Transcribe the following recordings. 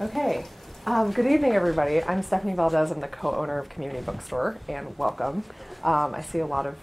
Okay. Um, good evening, everybody. I'm Stephanie Valdez. I'm the co-owner of Community Bookstore, and welcome. Um, I see a lot of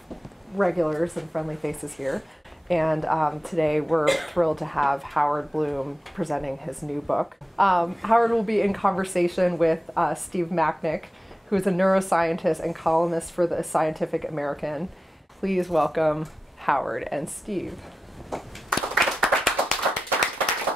regulars and friendly faces here. And um, today we're thrilled to have Howard Bloom presenting his new book. Um, Howard will be in conversation with uh, Steve Macknick, who is a neuroscientist and columnist for the Scientific American. Please welcome Howard and Steve.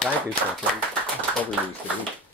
Thank you, Stephanie. Over to you, Steve.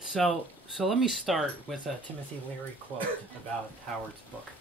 So, so let me start with a Timothy Leary quote about Howard's book.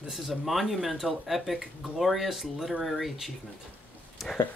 This is a monumental, epic, glorious literary achievement.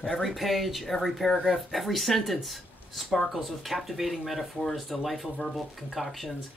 Every page, every paragraph, every sentence sparkles with captivating metaphors, delightful verbal concoctions,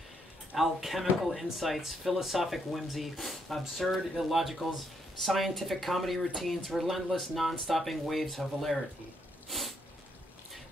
alchemical insights, philosophic whimsy, absurd illogicals, scientific comedy routines, relentless, non stopping waves of hilarity.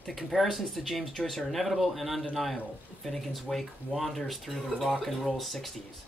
The comparisons to James Joyce are inevitable and undeniable. Finnegans Wake wanders through the rock and roll 60s.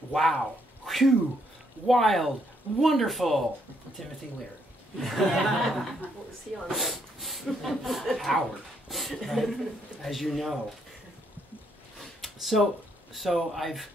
Wow! Whew! Wild! Wonderful! Timothy Leary. What was he on? Howard, right? as you know. So, so I've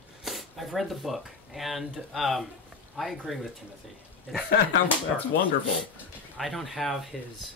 I've read the book, and um, I agree with Timothy. It's, That's wonderful. I don't have his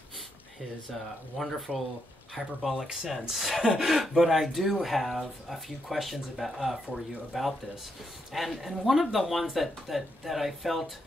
his uh, wonderful hyperbolic sense, but I do have a few questions about uh, for you about this, and and one of the ones that that that I felt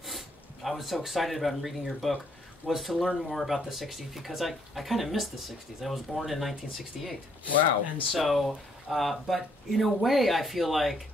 I was so excited about in reading your book was to learn more about the 60s because I, I kind of missed the 60s. I was born in 1968. Wow. And so, uh, but in a way, I feel like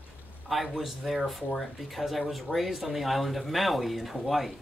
I was there for it because I was raised on the island of Maui in Hawaii,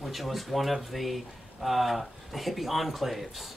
which was one of the, uh, the hippie enclaves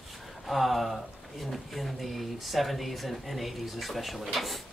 uh, in, in the 70s and, and 80s, especially.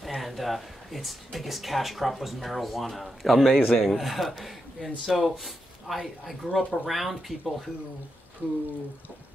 And uh, its biggest cash crop was marijuana. Amazing. And, and so I, I grew up around people who, who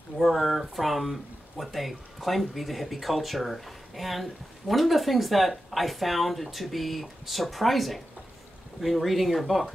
were from what they claimed to be the hippie culture. And one of the things that I found to be surprising in reading your book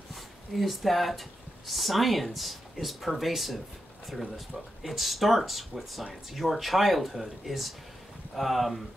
is that science is pervasive through this book. It starts with science. Your childhood is um,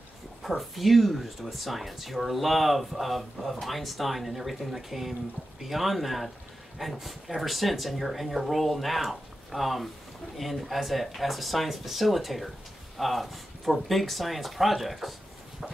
perfused with science. Your love of, of Einstein and everything that came beyond that, and ever since, and your and your role now um, in as a as a science facilitator uh, for big science projects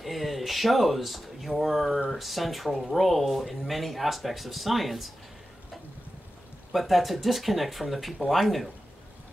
it shows your central role in many aspects of science. But that's a disconnect from the people I knew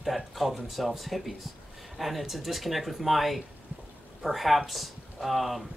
that called themselves hippies. And it's a disconnect with my perhaps um,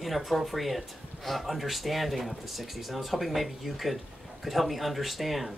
inappropriate uh, understanding of the 60s. And I was hoping maybe you could, could help me understand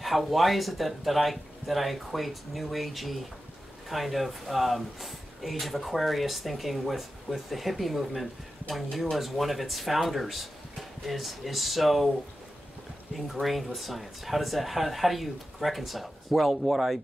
how, why is it that, that, I, that I equate new agey kind of um, age of Aquarius thinking with, with the hippie movement when you, as one of its founders, is, is so ingrained with science? How does that, how, how do you reconcile this? Well, what I,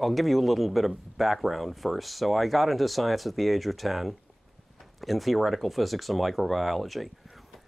I'll give you a little bit of background first. So I got into science at the age of 10 in theoretical physics and microbiology.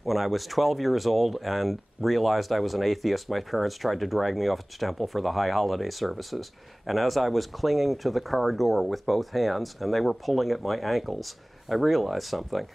When I was 12 years old and realized I was an atheist, my parents tried to drag me off to temple for the high holiday services. And as I was clinging to the car door with both hands and they were pulling at my ankles, I realized something.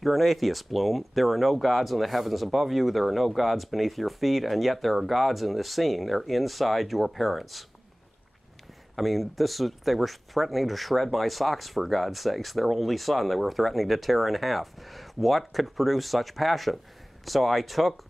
You're an atheist, Bloom. There are no gods in the heavens above you, there are no gods beneath your feet, and yet there are gods in this scene. They're inside your parents. I mean, this is, they were threatening to shred my socks for God's sakes. Their only son, they were threatening to tear in half. What could produce such passion? So I took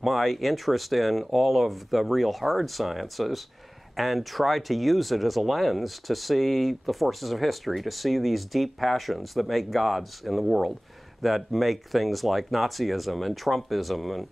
my interest in all of the real hard sciences and tried to use it as a lens to see the forces of history, to see these deep passions that make gods in the world, that make things like Nazism and Trumpism and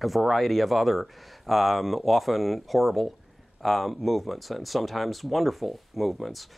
a variety of other um, often horrible um, movements and sometimes wonderful movements.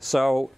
So,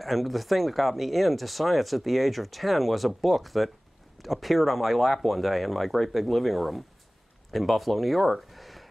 and the thing that got me into science at the age of 10 was a book that appeared on my lap one day in my great big living room in Buffalo, New York.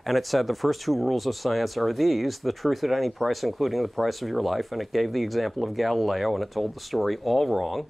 And it said the first two rules of science are these the truth at any price, including the price of your life. And it gave the example of Galileo, and it told the story all wrong,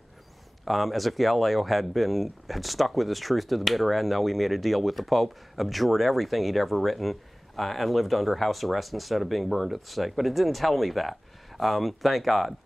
um, as if Galileo had been had stuck with his truth to the bitter end. No, he made a deal with the Pope, abjured everything he'd ever written, uh, and lived under house arrest instead of being burned at the stake. But it didn't tell me that. Um, thank God.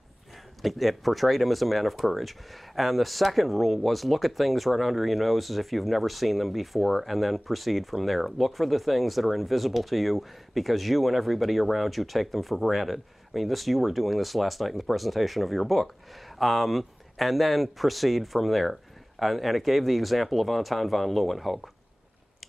It, it, portrayed him as a man of courage. And the second rule was look at things right under your nose as if you've never seen them before and then proceed from there. Look for the things that are invisible to you because you and everybody around you take them for granted. I mean, this you were doing this last night in the presentation of your book. Um, and then proceed from there. And, and, it gave the example of Anton von Leeuwenhoek,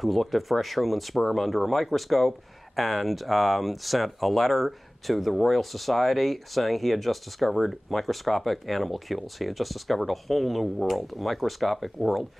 who looked at fresh human sperm under a microscope and um, sent a letter to the Royal Society saying he had just discovered microscopic animalcules. He had just discovered a whole new world, a microscopic world.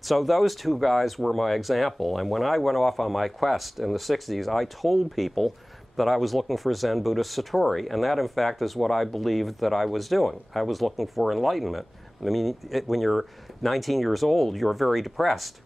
So those two guys were my example. And when I went off on my quest in the 60s, I told people that I was looking for Zen Buddhist Satori. And that, in fact, is what I believed that I was doing. I was looking for enlightenment. I mean, it, when you're 19 years old, you're very depressed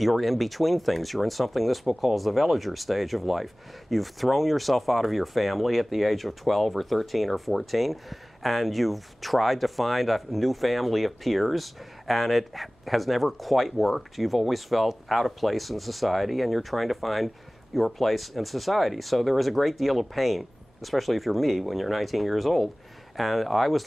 you're in between things. You're in something this book calls the Veliger stage of life. You've thrown yourself out of your family at the age of 12 or 13 or 14, and you've tried to find a new family of peers, and it has never quite worked. You've always felt out of place in society, and you're trying to find your place in society. So there is a great deal of pain, especially if you're me when you're 19 years old. And I was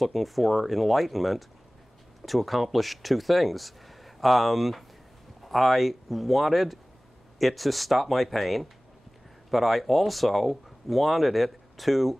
looking for enlightenment to accomplish two things. Um, I wanted it to stop my pain, but I also wanted it to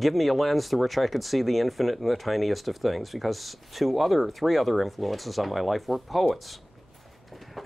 give me a lens through which I could see the infinite and the tiniest of things because two other, three other influences on my life were poets.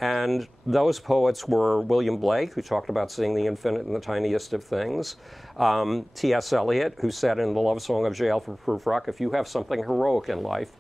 And those poets were William Blake, who talked about seeing the infinite and the tiniest of things, um, T.S. Eliot, who said in the love song of J. Alfred Prufrock, if you have something heroic in life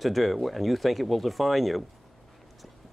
to do and you think it will define you,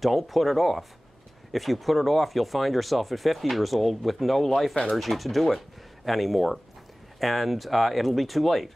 don't put it off. If you put it off, you'll find yourself at 50 years old with no life energy to do it anymore. And uh, it'll be too late.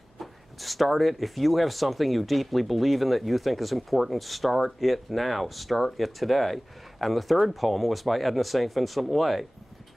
Start it. If you have something you deeply believe in that you think is important, start it now. Start it today. And the third poem was by Edna St. Vincent Millay.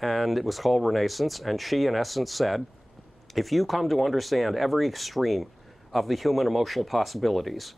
And it was called Renaissance. And she, in essence, said, if you come to understand every extreme of the human emotional possibilities,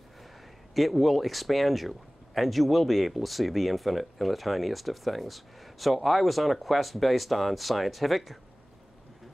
it will expand you and you will be able to see the infinite in the tiniest of things. So I was on a quest based on scientific,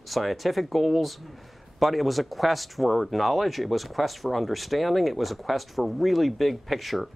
scientific goals, but it was a quest for knowledge, it was a quest for understanding, it was a quest for really big picture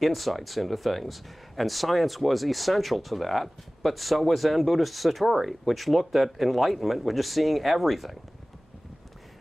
insights into things. And science was essential to that, but so was Zen Buddhist Satori, which looked at enlightenment, which is seeing everything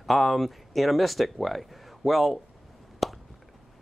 um, in a mystic way. Well,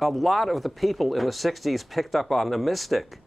a lot of the people in the 60s picked up on the mystic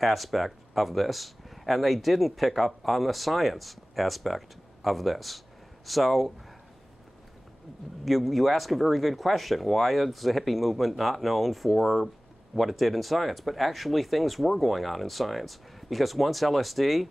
aspect of this, and they didn't pick up on the science aspect of this. So you, you ask a very good question. Why is the hippie movement not known for what it did in science? But actually, things were going on in science. Because once LSD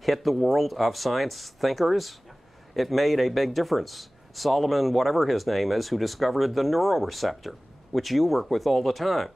hit the world of science thinkers, it made a big difference. Solomon, whatever his name is, who discovered the neuroreceptor, which you work with all the time.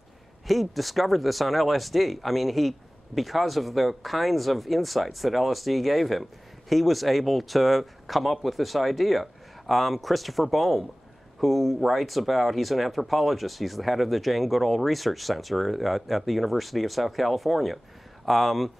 He discovered this on LSD. I mean, he, because of the kinds of insights that LSD gave him, he was able to come up with this idea. Um, Christopher Boehm, who writes about, he's an anthropologist, he's the head of the Jane Goodall Research Center at, at the University of South California. Um,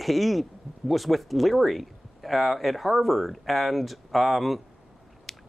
he was with Leary uh, at Harvard, and, um,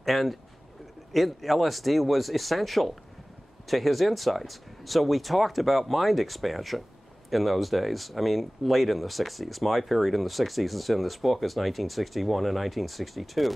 and it, LSD was essential to his insights. So we talked about mind expansion in those days. I mean, late in the 60s. My period in the 60s is in this book is 1961 and 1962.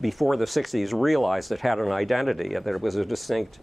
Before the 60s realized it had an identity, and that it was a distinct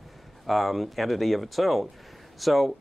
um, entity of its own. So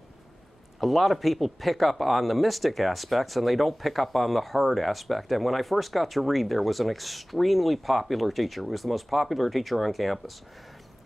a lot of people pick up on the mystic aspects and they don't pick up on the hard aspect. And when I first got to Reed, there was an extremely popular teacher. He was the most popular teacher on campus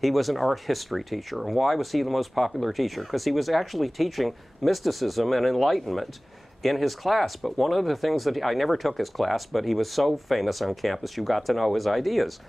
he was an art history teacher. And why was he the most popular teacher? Because he was actually teaching mysticism and enlightenment in his class. But one of the things that he, I never took his class, but he was so famous on campus, you got to know his ideas.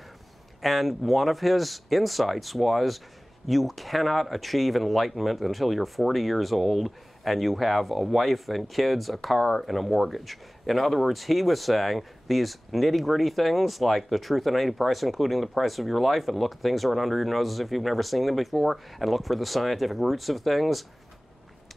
And one of his insights was you cannot achieve enlightenment until you're 40 years old and you have a wife and kids, a car, and a mortgage. In other words, he was saying these nitty gritty things like the truth and any price, including the price of your life, and look at things right under your nose as if you've never seen them before, and look for the scientific roots of things.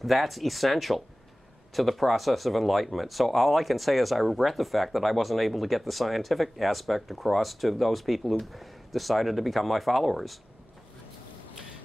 That's essential to the process of enlightenment. So all I can say is I regret the fact that I wasn't able to get the scientific aspect across to those people who decided to become my followers.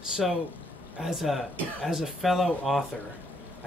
So, as a as a fellow author,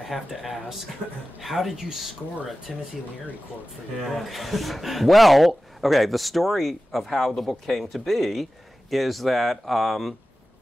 I have to ask, how did you score a Timothy Leary quote for your Yeah. book? Well, okay, the story of how the book came to be is that um,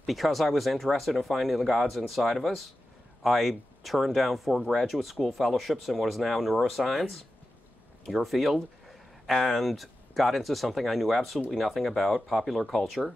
because I was interested in finding the gods inside of us, I turned down four graduate school fellowships in what is now neuroscience, your field, and got into something I knew absolutely nothing about, popular culture,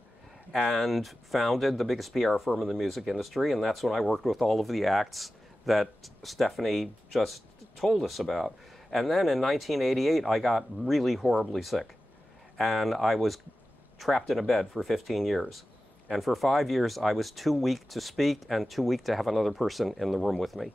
and founded the biggest PR firm in the music industry. And that's when I worked with all of the acts that Stephanie just told us about. And then in 1988, I got really horribly sick. And I was trapped in a bed for 15 years. And for five years, I was too weak to speak and too weak to have another person in the room with me.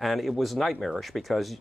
And it was nightmarish because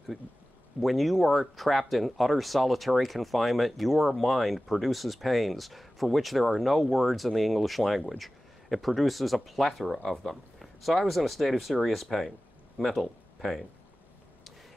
when you are trapped in utter solitary confinement, your mind produces pains for which there are no words in the English language. It produces a plethora of them. So I was in a state of serious pain, mental pain.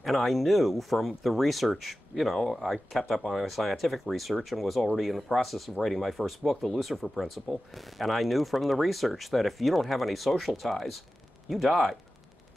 And I knew from the research, you know, I kept up on my scientific research and was already in the process of writing my first book, The Lucifer Principle. And I knew from the research that if you don't have any social ties, you die.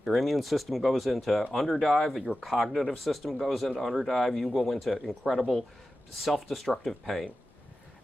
Your immune system goes into underdive, your cognitive system goes into underdive, you go into incredible self destructive pain.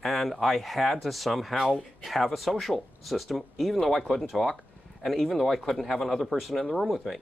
And I had to somehow have a social system, even though I couldn't talk, and even though I couldn't have another person in the room with me.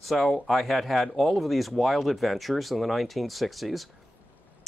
So I had had all of these wild adventures in the 1960s,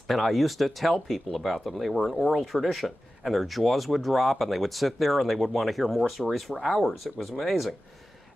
and I used to tell people about them. They were an oral tradition, and their jaws would drop, and they would sit there, and they would want to hear more stories for hours. It was amazing.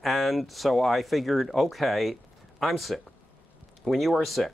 And so I figured, okay, I'm sick. When you are sick,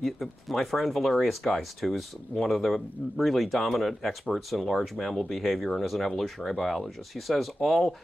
you, my friend Valerius Geist, who's one of the really dominant experts in large mammal behavior and is an evolutionary biologist, he says all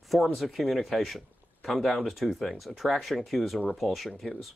forms of communication come down to two things attraction cues and repulsion cues.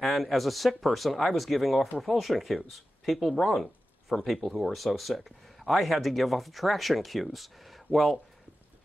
And as a sick person, I was giving off repulsion cues. People run from people who are so sick. I had to give off attraction cues. Well,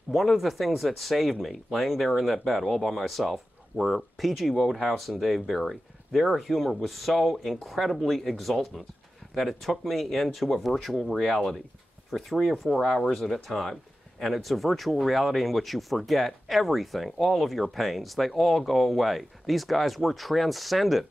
one of the things that saved me, laying there in that bed all by myself, were P.G. Wodehouse and Dave Barry. Their humor was so incredibly exultant that it took me into a virtual reality for three or four hours at a time. And it's a virtual reality in which you forget everything, all of your pains. They all go away. These guys were transcendent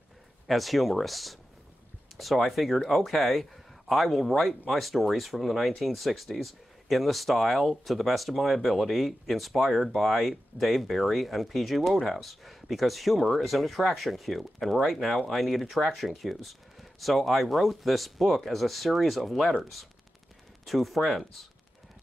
as humorists. So I figured, okay, I will write my stories from the 1960s in the style, to the best of my ability, inspired by Dave Barry and P.G. Wodehouse, because humor is an attraction cue, and right now I need attraction cues. So I wrote this book as a series of letters to friends.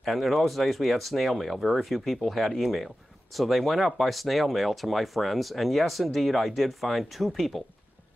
And in those days we had snail mail, very few people had email. So they went out by snail mail to my friends, and yes, indeed, I did find two people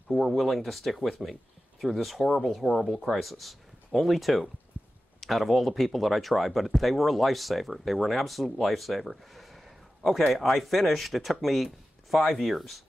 who were willing to stick with me through this horrible, horrible crisis. Only two out of all the people that I tried, but they were a lifesaver. They were an absolute lifesaver. Okay, I finished, it took me five years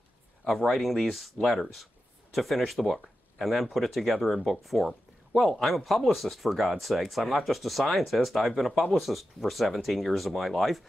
of writing these letters to finish the book and then put it together in book form. Well, I'm a publicist, for God's sakes. I'm not just a scientist. I've been a publicist for 17 years of my life.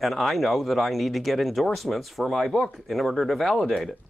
And I know that I need to get endorsements for my book in order to validate it.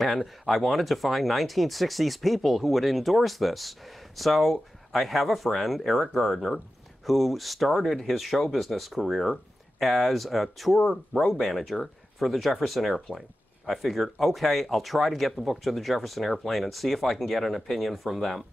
And I wanted to find 1960s people who would endorse this. So I have a friend, Eric Gardner, who started his show business career as a tour road manager for the Jefferson Airplane. I figured, okay, I'll try to get the book to the Jefferson Airplane and see if I can get an opinion from them.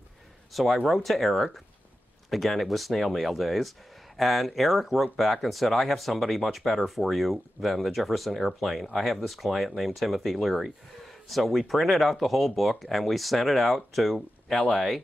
So I wrote to Eric. Again, it was snail mail days. And Eric wrote back and said, I have somebody much better for you than the Jefferson Airplane. I have this client named Timothy Leary. So we printed out the whole book and we sent it out to LA.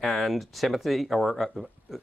And Timothy, or uh,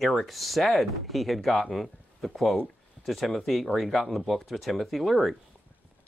Eric said he had gotten the quote to Timothy, or he'd gotten the book to Timothy Leary.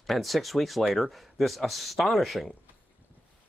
And six weeks later, this astonishing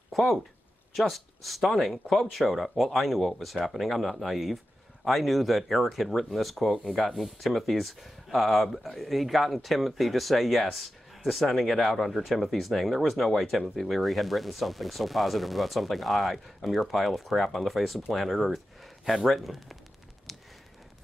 quote, just stunning quote showed up. Well, I knew what was happening. I'm not naive. I knew that Eric had written this quote and gotten Timothy's, uh, he'd gotten Timothy to say yes to sending it out under Timothy's name. There was no way Timothy Leary had written something so positive about something I, a mere pile of crap on the face of planet Earth, had written.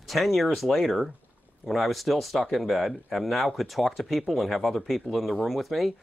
Ten years later, when I was still stuck in bed and now could talk to people and have other people in the room with me,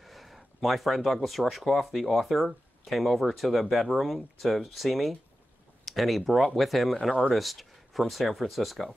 my friend Douglas Rushkoff, the author, came over to the bedroom to see me, and he brought with him an artist from San Francisco.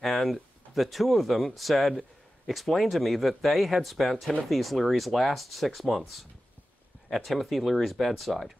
And the two of them said, explained to me that they had spent Timothy Leary's last six months at Timothy Leary's bedside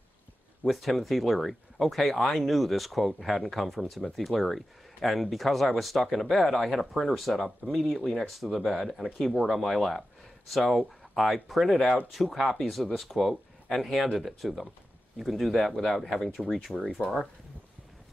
with Timothy Leary. Okay, I knew this quote hadn't come from Timothy Leary. And because I was stuck in a bed, I had a printer set up immediately next to the bed and a keyboard on my lap. So I printed out two copies of this quote and handed it to them. You can do that without having to reach very far.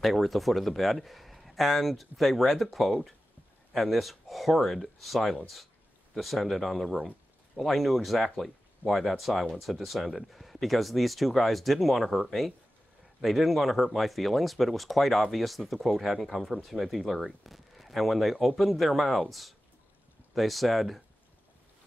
They were at the foot of the bed. And they read the quote, and this horrid silence descended on the room. Well, I knew exactly why that silence had descended, because these two guys didn't want to hurt me. They didn't want to hurt my feelings, but it was quite obvious that the quote hadn't come from Timothy Leary. And when they opened their mouths, they said,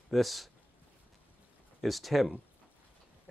This is Tim.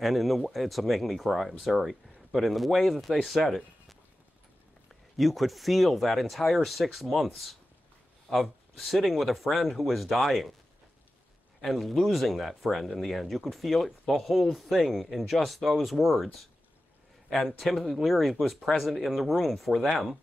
And in the it's making me cry, I'm sorry. But in the way that they said it, you could feel that entire six months of sitting with a friend who was dying and losing that friend in the end. You could feel the whole thing in just those words. And Timothy Leary was present in the room for them.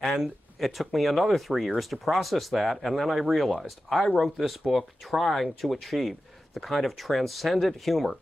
And it took me another three years to process that. And then I realized I wrote this book trying to achieve the kind of transcendent humor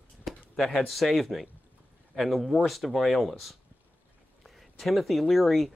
that had saved me and the worst of my illness. Timothy Leary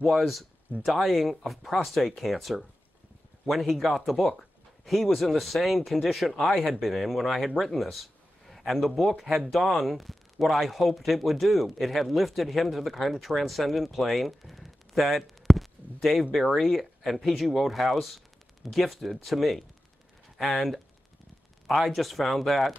was dying of prostate cancer when he got the book. He was in the same condition I had been in when I had written this. And the book had done what I hoped it would do. It had lifted him to the kind of transcendent plane that Dave Barry and P.G. Wodehouse gifted to me. And I just found that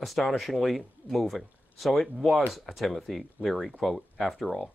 astonishingly moving. So it was a Timothy Leary quote, after all.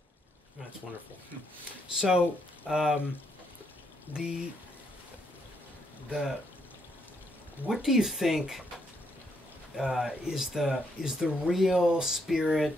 That's wonderful. So um, the the what do you think uh, is the is the real spirit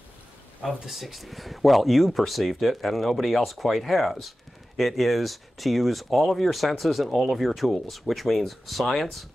of the '60s? Well, you perceived it, and nobody else quite has. It is to use all of your senses and all of your tools, which means science,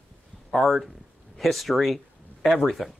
art, history, everything,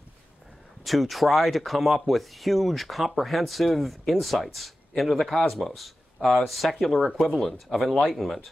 to try to come up with huge, comprehensive insights into the cosmos, a secular equivalent of enlightenment.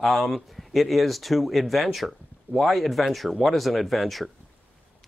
Um, it is to adventure. Why adventure? What is an adventure?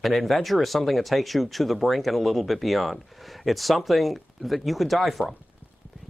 An adventure is something that takes you to the brink and a little bit beyond. It's something that you could die from.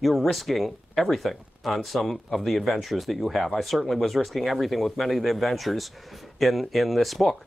You're risking everything on some of the adventures that you have. I certainly was risking everything with many of the adventures in, in this book.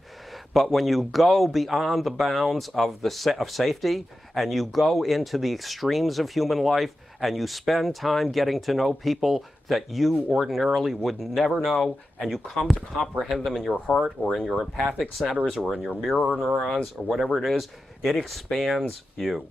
But when you go beyond the bounds of, the sa- of safety and you go into the extremes of human life and you spend time getting to know people that you ordinarily would never know, and you come to comprehend them in your heart or in your empathic centers or in your mirror neurons or whatever it is, it expands you.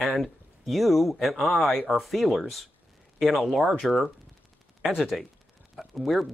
And you and I are feelers in a larger entity. We're,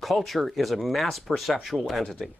culture is a mass perceptual entity,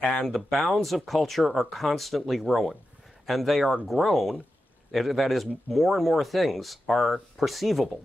and the bounds of culture are constantly growing. And they are grown, that is, more and more things are perceivable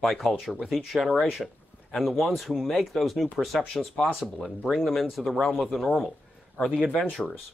by culture with each generation. And the ones who make those new perceptions possible and bring them into the realm of the normal are the adventurers.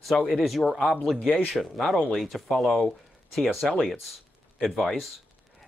So it is your obligation not only to follow T.S. Eliot's advice,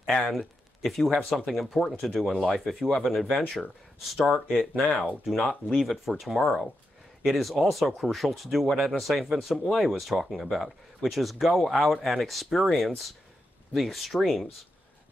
and if you have something important to do in life, if you have an adventure, start it now. Do not leave it for tomorrow. It is also crucial to do what Edna St. Vincent Millay was talking about, which is go out and experience the extremes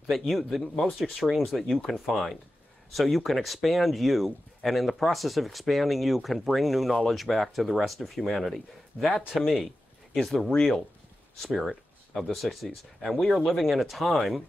that you, the most extremes that you can find. So you can expand you, and in the process of expanding you, can bring new knowledge back to the rest of humanity. That, to me, is the real spirit of the 60s. And we are living in a time,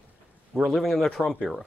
we're living in the Trump era.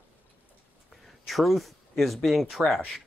Truth is being trashed.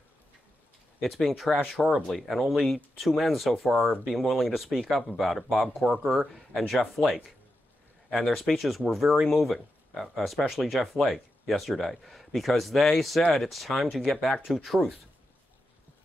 It's being trashed horribly, and only two men so far have been willing to speak up about it Bob Corker and Jeff Flake. And their speeches were very moving, uh, especially Jeff Flake yesterday, because they said it's time to get back to truth.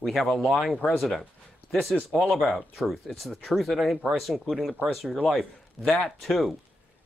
We have a lying president. This is all about truth. It's the truth at any price, including the price of your life. That, too,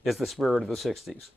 is the spirit of the 60s.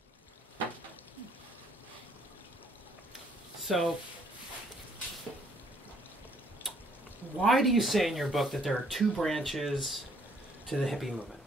So, why do you say in your book that there are two branches to the hippie movement?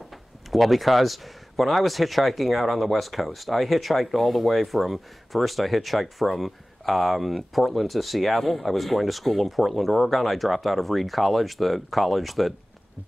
Well, because when I was hitchhiking out on the West Coast, I hitchhiked all the way from, first, I hitchhiked from um, Portland to Seattle. I was going to school in Portland, Oregon. I dropped out of Reed College, the college that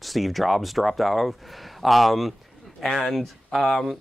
Steve Jobs dropped out of. Um, and um,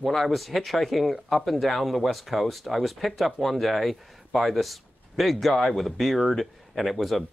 when I was hitchhiking up and down the West Coast, I was picked up one day by this big guy with a beard, and it was a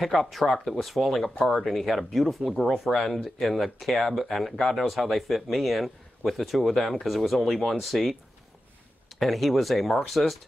pickup truck that was falling apart, and he had a beautiful girlfriend in the cab, and God knows how they fit me in with the two of them because it was only one seat. And he was a Marxist,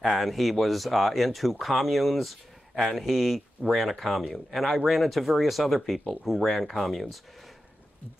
and he was uh, into communes, and he ran a commune. And I ran into various other people who ran communes.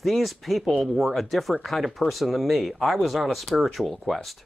These people were a different kind of person than me. I was on a spiritual quest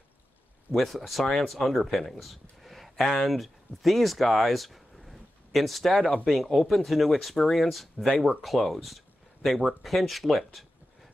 with science underpinnings. And these guys, instead of being open to new experience, they were closed. They were pinch lipped.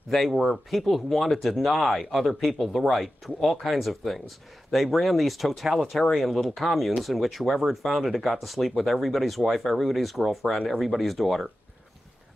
They were people who wanted to deny other people the right to all kinds of things. They ran these totalitarian little communes in which whoever had founded it got to sleep with everybody's wife, everybody's girlfriend, everybody's daughter.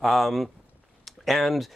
Um, and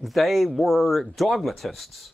they were dogmatists.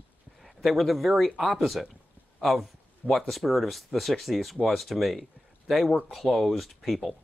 They were the very opposite of what the spirit of the 60s was to me. They were closed people.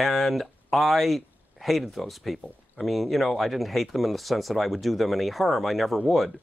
And I hated those people. I mean, you know, I didn't hate them in the sense that I would do them any harm. I never would.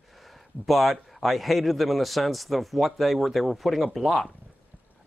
But I hated them in the sense of what they were. They were putting a blot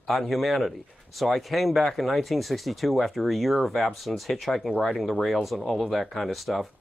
on humanity. So I came back in 1962 after a year of absence, hitchhiking, riding the rails, and all of that kind of stuff.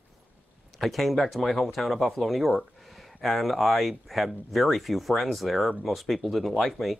I came back to my hometown of Buffalo, New York. And I had very few friends there. Most people didn't like me.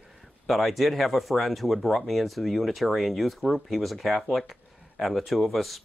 But I did have a friend who had brought me into the Unitarian Youth Group. He was a Catholic, and the two of us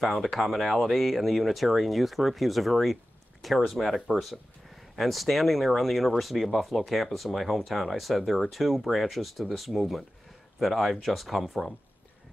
found a commonality in the Unitarian Youth Group. He was a very charismatic person. And standing there on the University of Buffalo campus in my hometown, I said, There are two branches to this movement that I've just come from.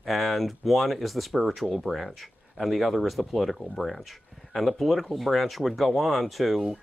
And one is the spiritual branch, and the other is the political branch. And the political branch would go on to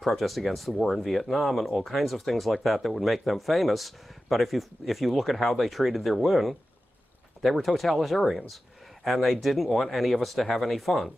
protest against the war in Vietnam and all kinds of things like that that would make them famous. But if you, if you look at how they treated their women, they were totalitarians and they didn't want any of us to have any fun.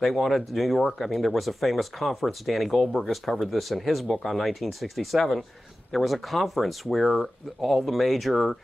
They wanted New York. I mean, there was a famous conference. Danny Goldberg has covered this in his book on 1967. There was a conference where all the major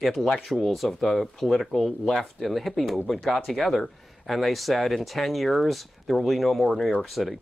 intellectuals of the political left and the hippie movement got together and they said, in 10 years, there will be no more New York City.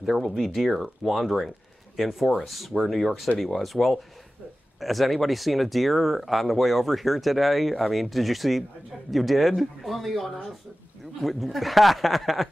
There will be deer wandering in forests where New York City was. Well, has anybody seen a deer on the way over here today? I mean, did you see? You did? Only on acid.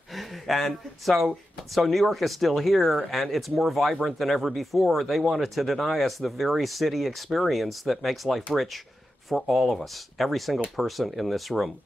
and so, so New York is still here, and it's more vibrant than ever before. They wanted to deny us the very city experience that makes life rich for all of us, every single person in this room.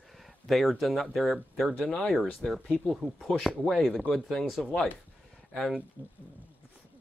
They are den- they're, they're deniers. They're people who push away the good things of life, and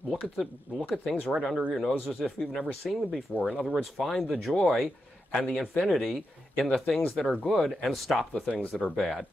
look at the look at things right under your nose as if you've never seen them before. In other words, find the joy and the infinity in the things that are good and stop the things that are bad.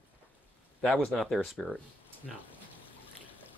That was not their spirit. No.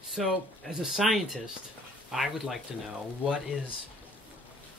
So, as a scientist, I would like to know what is,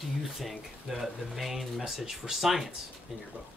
do you think, the, the main message for science in your book?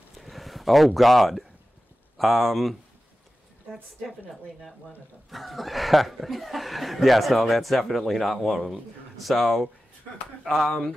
Oh, God. Um, That's definitely not one of them. yes, no, that's definitely not one of them. So, um,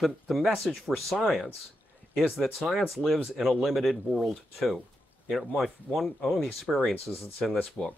the, the message for science is that science lives in a limited world too. You know, my one only experiences that's in this book.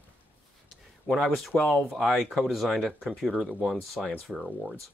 When I was 12, I co-designed a computer that won science fair awards,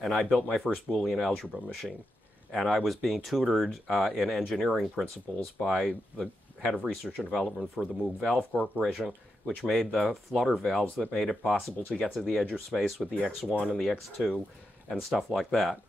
and I built my first Boolean algebra machine. And I was being tutored uh, in engineering principles by the head of research and development for the Moog Valve Corporation, which made the flutter valves that made it possible to get to the edge of space with the X1 and the X2 and stuff like that.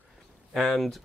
And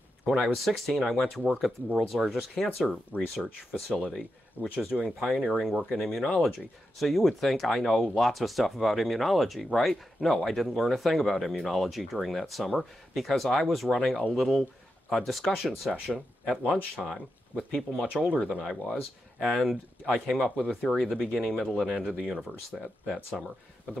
when I was 16, I went to work at the world's largest cancer research facility, which is doing pioneering work in immunology. So you would think I know lots of stuff about immunology, right? No, I didn't learn a thing about immunology during that summer because I was running a little uh, discussion session at lunchtime with people much older than I was, and I came up with a theory of the beginning, middle, and end of the universe that, that summer. But the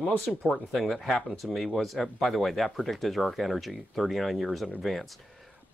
most important thing that happened to me was, uh, by the way, that predicted dark energy 39 years in advance.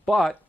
But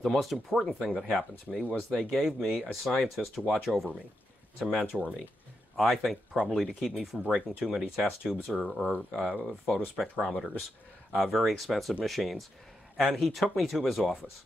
the most important thing that happened to me was they gave me a scientist to watch over me, to mentor me. I think probably to keep me from breaking too many test tubes or, or uh, photospectrometers, uh, very expensive machines. And he took me to his office.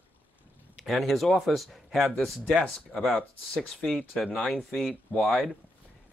And his office had this desk about six feet to nine feet wide,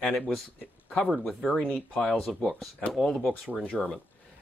and it was covered with very neat piles of books, and all the books were in German.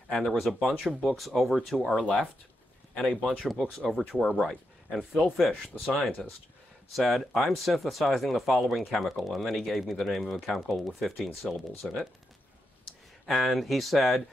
And there was a bunch of books over to our left and a bunch of books over to our right. And Phil Fish, the scientist, said, I'm synthesizing the following chemical. And then he gave me the name of a chemical with 15 syllables in it. And he said,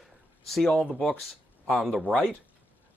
See all the books on the right?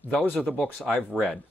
Those are the books I've read.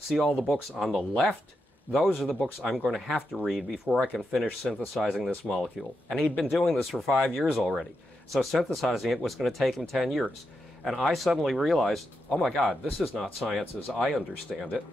See all the books on the left? Those are the books I'm going to have to read before I can finish synthesizing this molecule. And he'd been doing this for five years already. So synthesizing it was going to take him 10 years. And I suddenly realized, oh my God, this is not science as I understand it.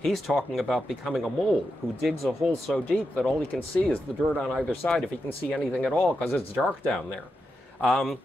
He's talking about becoming a mole who digs a hole so deep that all he can see is the dirt on either side, if he can see anything at all, because it's dark down there. Um,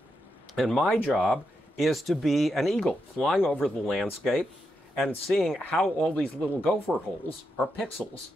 and my job is to be an eagle flying over the landscape and seeing how all these little gopher holes are pixels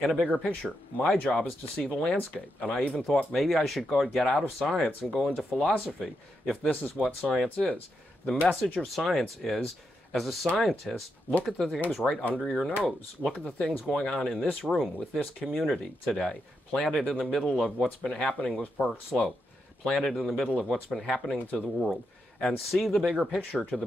in a bigger picture. My job is to see the landscape. And I even thought maybe I should go get out of science and go into philosophy if this is what science is. The message of science is as a scientist, look at the things right under your nose. Look at the things going on in this room with this community today, planted in the middle of what's been happening with Park Slope, planted in the middle of what's been happening to the world, and see the bigger picture to the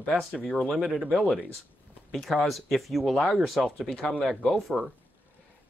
best of your limited abilities. Because if you allow yourself to become that gopher,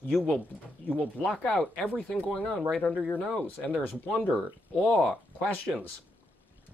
you will you will block out everything going on right under your nose. And there's wonder awe questions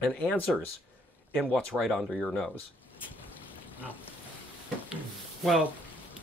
and answers in what's right under your nose. Well,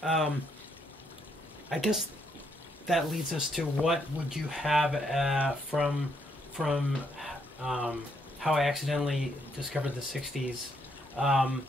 um, I guess that leads us to what would you have uh, from from um, how I accidentally discovered the '60s um,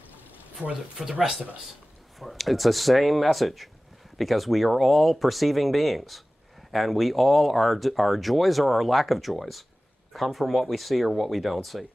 for the for the rest of us. For, it's the same message because we are all perceiving beings and we all our our joys or our lack of joys come from what we see or what we don't see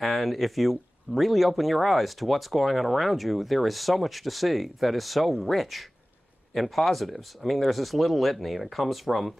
and if you really open your eyes to what's going on around you, there is so much to see that is so rich in positives. I mean, there's this little litany, and it comes from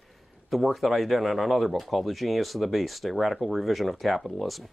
the work that I did in another book called The Genius of the Beast, a radical revision of capitalism.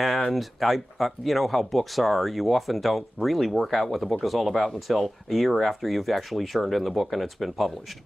And I, uh, you know how books are. You often don't really work out what the book is all about until a year after you've actually turned in the book and it's been published.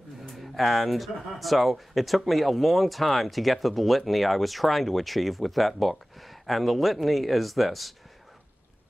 And so it took me a long time to get to the litany I was trying to achieve with that book. And the litany is this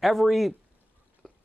every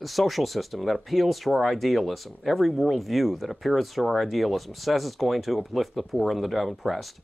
social system that appeals to our idealism, every worldview that appeals to our idealism, says it's going to uplift the poor and the oppressed.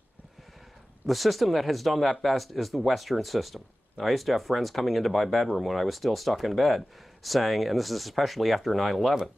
The system that has done that best is the Western system. I used to have friends coming into my bedroom when I was still stuck in bed saying, and this is especially after 9 11,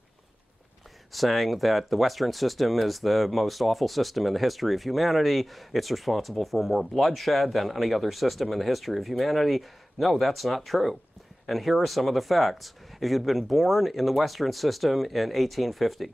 saying that the Western system is the most awful system in the history of humanity. It's responsible for more bloodshed than any other system in the history of humanity. No, that's not true. And here are some of the facts. If you'd been born in the Western system in 1850,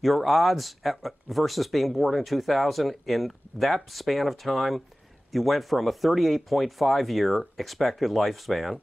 your odds versus being born in 2000, in that span of time, you went from a 38.5 year expected lifespan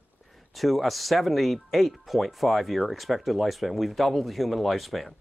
to a 78.5 year expected lifespan. We've doubled the human lifespan.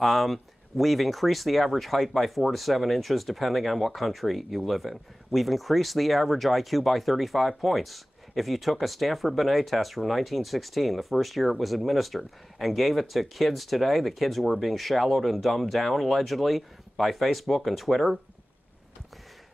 Um, we've increased the average height by four to seven inches, depending on what country you live in. We've increased the average IQ by 35 points. If you took a Stanford Binet test from 1916, the first year it was administered, and gave it to kids today, the kids who were being shallowed and dumbed down allegedly by Facebook and Twitter,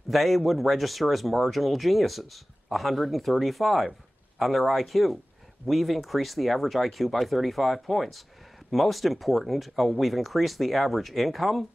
they would register as marginal geniuses, 135 on their IQ. We've increased the average IQ by 35 points. Most important, uh, we've increased the average income.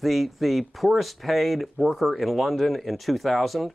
The, the poorest paid worker in London in 2000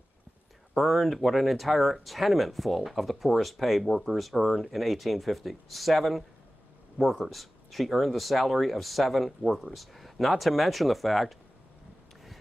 earned what an entire tenement full of the poorest paid workers earned in 1850. Seven workers. She earned the salary of seven workers. Not to mention the fact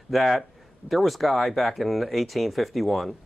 that there was a guy back in 1851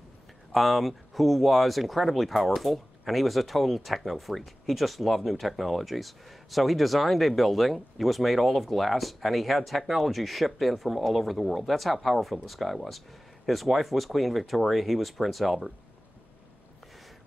um, who was incredibly powerful, and he was a total techno freak. He just loved new technologies. So he designed a building. It was made all of glass, and he had technology shipped in from all over the world. That's how powerful this guy was. His wife was Queen Victoria. He was Prince Albert.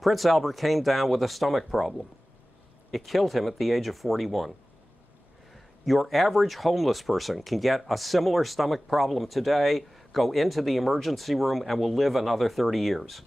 Prince Albert came down with a stomach problem. It killed him at the age of 41. Your average homeless person can get a similar stomach problem today go into the emergency room and will live another 30 years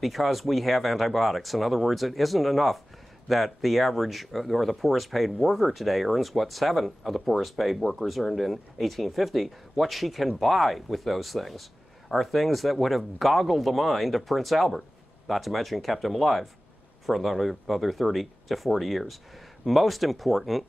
because we have antibiotics. In other words, it isn't enough that the average uh, or the poorest paid worker today earns what seven of the poorest paid workers earned in 1850, what she can buy with those things are things that would have goggled the mind of Prince Albert, not to mention kept him alive for another, another 30 to 40 years. Most important,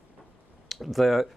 the,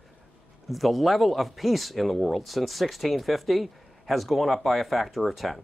the level of peace in the world since 1650 has gone up by a factor of 10.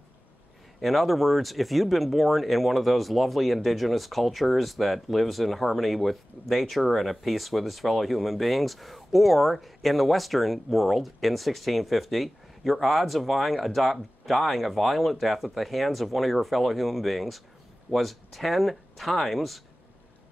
In other words, if you'd been born in one of those lovely indigenous cultures that lives in harmony with nature and at peace with its fellow human beings, or in the Western world in 1650, your odds of dying a, violent death at the hands of one of your fellow human beings was 10 times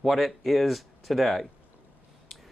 what it is today.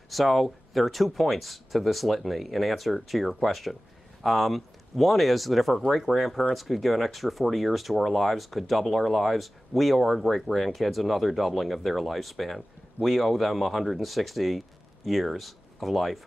So there are two points to this litany in answer to your question. Um, one is that if our great grandparents could give an extra 40 years to our lives, could double our lives, we owe our great grandkids another doubling of their lifespan. We owe them 160 years of life.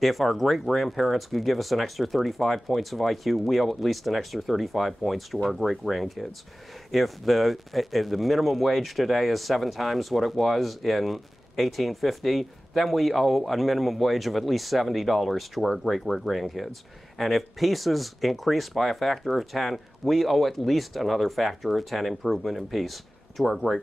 If our great grandparents could give us an extra 35 points of IQ, we owe at least an extra 35 points to our great grandkids. If the, if the minimum wage today is seven times what it was in 1850, then we owe a minimum wage of at least $70 to our great great grandkids. And if pieces increase by a factor of 10, we owe at least another factor of 10 improvement in peace to our great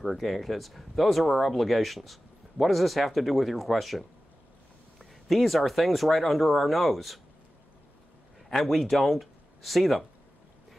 great grandkids. Those are our obligations. What does this have to do with your question? These are things right under our nose, and we don't see them.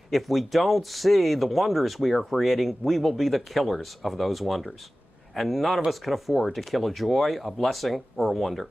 If we don't see the wonders we are creating, we will be the killers of those wonders. And none of us can afford to kill a joy, a blessing, or a wonder.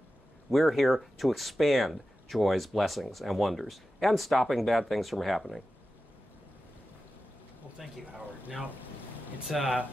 We're here to expand joys, blessings, and wonders, and stopping bad things from happening. Well, thank you, Howard. Now, it's a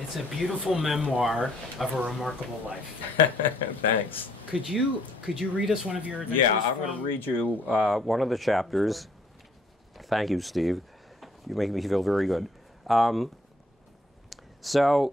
it's a beautiful memoir of a remarkable life. Thanks. Could you could you read us one of your adventures? Yeah, I'm going to read you uh, one of the chapters. Thank you, Steve. You make me feel very good. Um, so,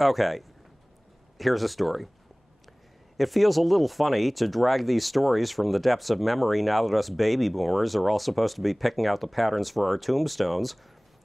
okay, here's a story. It feels a little funny to drag these stories from the depths of memory now that us baby boomers are all supposed to be picking out the patterns for our tombstones,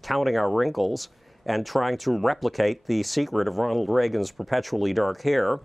counting our wrinkles, and trying to replicate the secret of Ronald Reagan's perpetually dark hair.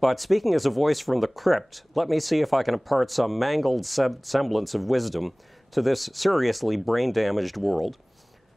But speaking as a voice from the crypt, let me see if I can impart some mangled sem- semblance of wisdom to this seriously brain damaged world.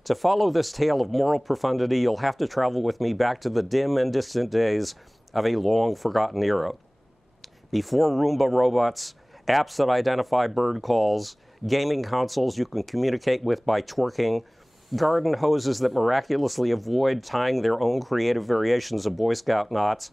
To follow this tale of moral profundity, you'll have to travel with me back to the dim and distant days of a long forgotten era. Before Roomba robots, apps that identify bird calls, gaming consoles you can communicate with by twerking, garden hoses that miraculously avoid tying their own creative variations of Boy Scout knots,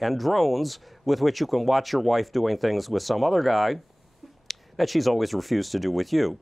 and drones with which you can watch your wife doing things with some other guy that she's always refused to do with you.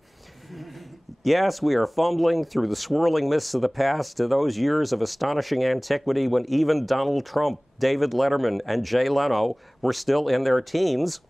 Yes, we are fumbling through the swirling mists of the past to those years of astonishing antiquity when even Donald Trump, David Letterman, and Jay Leno were still in their teens,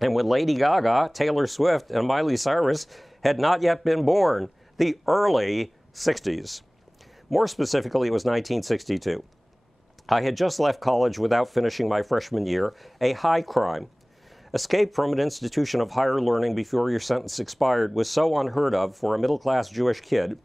and when Lady Gaga, Taylor Swift, and Miley Cyrus had not yet been born, the early 60s. More specifically, it was 1962. I had just left college without finishing my freshman year, a high crime. Escape from an institution of higher learning before your sentence expired was so unheard of for a middle class Jewish kid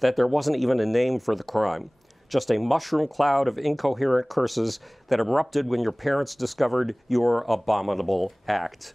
that there wasn't even a name for the crime. Just a mushroom cloud of incoherent curses that erupted when your parents discovered your abominable act.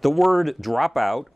The word dropout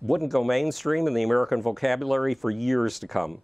wouldn't go mainstream in the American vocabulary for years to come.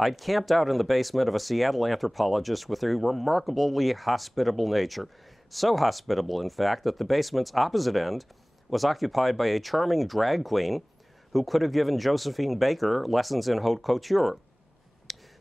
I'd camped out in the basement of a Seattle anthropologist with a remarkably hospitable nature. So hospitable, in fact, that the basement's opposite end was occupied by a charming drag queen who could have given Josephine Baker lessons in haute couture.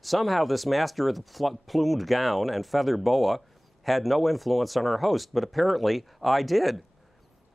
Somehow, this master of the pl- plumed gown and feathered boa had no influence on our host, but apparently I did.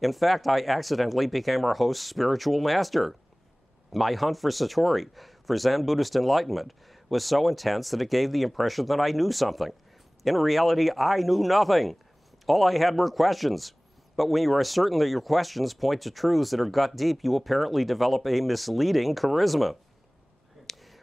In fact, I accidentally became our host's spiritual master. My hunt for Satori, for Zen Buddhist enlightenment, was so intense that it gave the impression that I knew something. In reality, I knew nothing. All I had were questions. But when you are certain that your questions point to truths that are gut deep, you apparently develop a misleading charisma.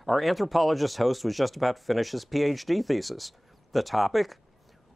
Our anthropologist host was just about to finish his PhD thesis. The topic?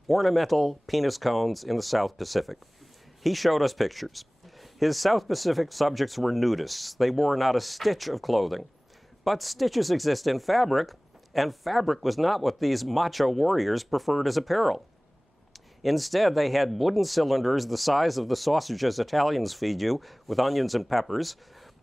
Ornamental penis cones in the South Pacific. He showed us pictures. His South Pacific subjects were nudists. They wore not a stitch of clothing. But stitches exist in fabric, and fabric was not what these macho warriors preferred as apparel. Instead, they had wooden cylinders the size of the sausages Italians feed you with onions and peppers,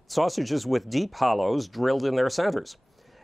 sausages with deep hollows drilled in their centers.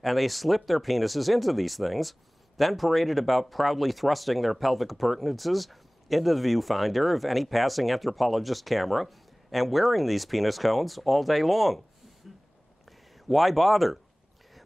And they slipped their penises into these things, then paraded about proudly thrusting their pelvic appurtenances into the viewfinder of any passing anthropologist camera and wearing these penis cones all day long. Why bother?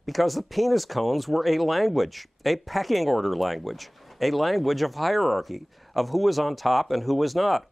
Because the penis cones were a language, a pecking order language, a language of hierarchy, of who was on top and who was not.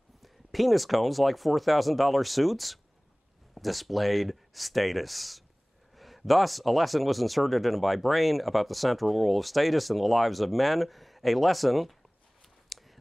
Penis cones, like $4,000 suits, displayed status. Thus, a lesson was inserted into my brain about the central role of status in the lives of men, a lesson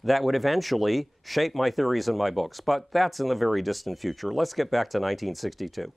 that would eventually shape my theories in my books. But that's in the very distant future. Let's get back to 1962.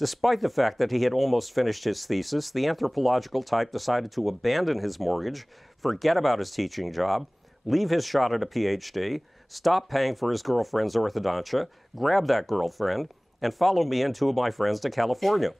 Despite the fact that he had almost finished his thesis, the anthropological type decided to abandon his mortgage, forget about his teaching job, leave his shot at a PhD, stop paying for his girlfriend's orthodontia, grab that girlfriend, and follow me and two of my friends to California.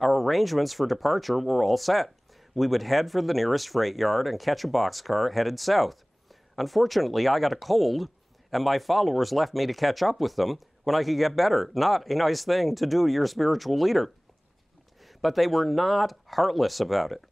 Our arrangements for departure were all set. We would head for the nearest freight yard and catch a boxcar headed south. Unfortunately, I got a cold, and my followers left me to catch up with them when I could get better. Not a nice thing to do to your spiritual leader. But they were not heartless about it.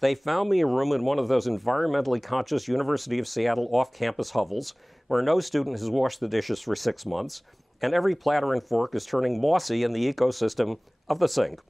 They found me a room in one of those environmentally conscious University of Seattle off campus hovels where no student has washed the dishes for six months, and every platter and fork is turning mossy in the ecosystem of the sink.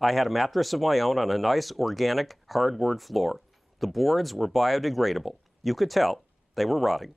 I had a mattress of my own on a nice organic hardwood floor. The boards were biodegradable. You could tell they were rotting.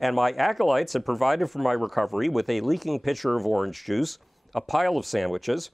And my acolytes had provided for my recovery with a leaking pitcher of orange juice, a pile of sandwiches,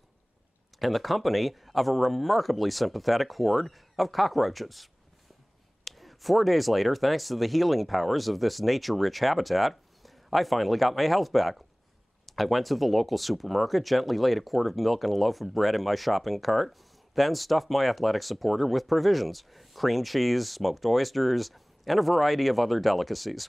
and the company of a remarkably sympathetic horde of cockroaches. Four days later, thanks to the healing powers of this nature rich habitat, I finally got my health back. I went to the local supermarket, gently laid a quart of milk and a loaf of bread in my shopping cart, then stuffed my athletic supporter with provisions cream cheese, smoked oysters, and a variety of other delicacies.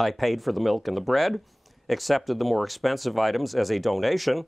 I paid for the milk and the bread, accepted the more expensive items as a donation,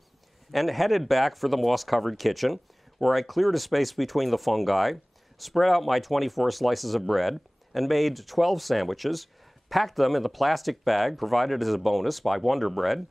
and headed back for the moss covered kitchen, where I cleared a space between the fungi, spread out my 24 slices of bread, and made 12 sandwiches, packed them in the plastic bag provided as a bonus by Wonder Bread,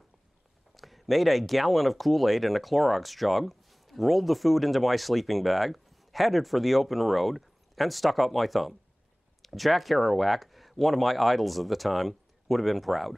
made a gallon of Kool Aid in a Clorox jug, rolled the food into my sleeping bag, headed for the open road, and stuck up my thumb. Jack Kerouac, one of my idols at the time, would have been proud.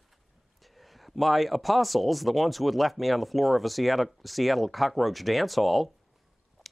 My apostles, the ones who had left me on the floor of a Seattle, Seattle cockroach dance hall,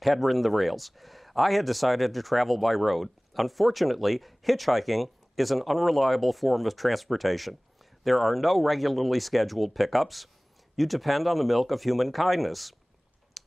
had ridden the rails. I had decided to travel by road. Unfortunately, hitchhiking is an unreliable form of transportation. There are no regularly scheduled pickups. You depend on the milk of human kindness.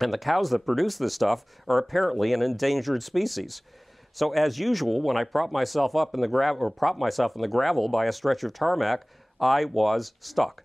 And the cows that produce this stuff are apparently an endangered species. So as usual, when I prop myself up in the gravel or prop myself in the gravel by a stretch of tarmac, I was stuck.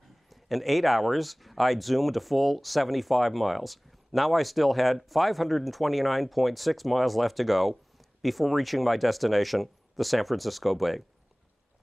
In eight hours, I'd zoomed a full 75 miles. Now I still had 529.6 miles left to go before reaching my destination, the San Francisco Bay.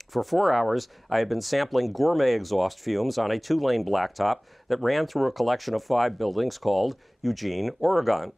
For four hours, I had been sampling gourmet exhaust fumes on a two lane blacktop that ran through a collection of five buildings called Eugene, Oregon.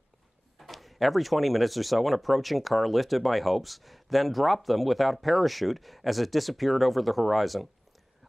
Every 20 minutes or so, an approaching car lifted my hopes, then dropped them without a parachute as it disappeared over the horizon.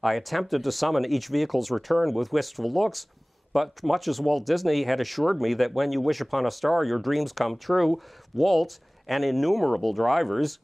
I attempted to summon each vehicle's return with wistful looks, but much as Walt Disney had assured me that when you wish upon a star, your dreams come true, Walt and innumerable drivers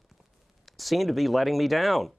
seemed to be letting me down.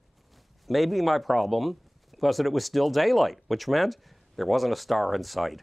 Maybe my problem was that it was still daylight, which meant there wasn't a star in sight.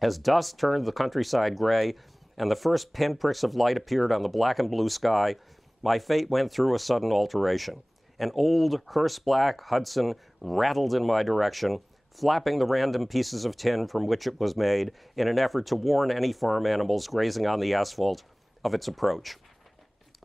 As dusk turned the countryside gray and the first pinpricks of light appeared on the black and blue sky, my fate went through a sudden alteration. An old hearse black Hudson rattled in my direction, flapping the random pieces of tin from which it was made in an effort to warn any farm animals grazing on the asphalt of its approach.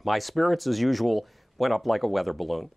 My spirits, as usual, went up like a weather balloon.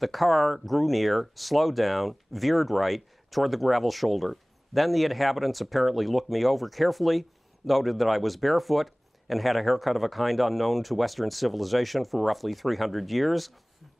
The car grew near, slowed down, veered right toward the gravel shoulder. Then the inhabitants apparently looked me over carefully, noted that I was barefoot and had a haircut of a kind unknown to Western civilization for roughly 300 years,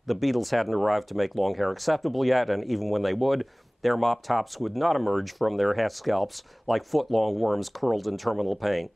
the Beatles hadn't arrived to make long hair acceptable yet, and even when they would, their mop tops would not emerge from their head scalps like foot long worms curled in terminal pain.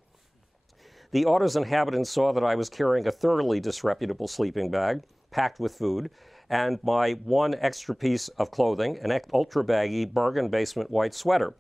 The auto's inhabitants saw that I was carrying a thoroughly disreputable sleeping bag packed with food and my one extra piece of clothing, an ultra baggy bargain basement white sweater.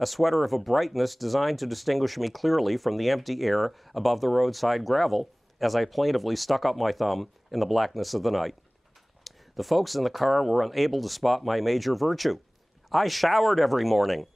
A sweater of a brightness designed to distinguish me clearly from the empty air above the roadside gravel as I plaintively stuck up my thumb in the blackness of the night. The folks in the car were unable to spot my major virtue. I showered every morning.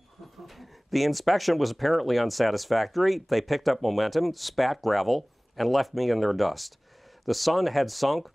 The inspection was apparently unsatisfactory. They picked up momentum, spat gravel, and left me in their dust. The sun had sunk.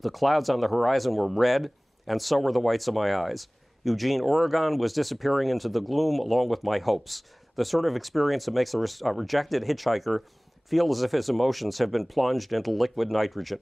The clouds on the horizon were red, and so were the whites of my eyes. Eugene, Oregon was disappearing into the gloom along with my hopes. The sort of experience that makes a, re- a rejected hitchhiker feel as if his emotions have been plunged into liquid nitrogen.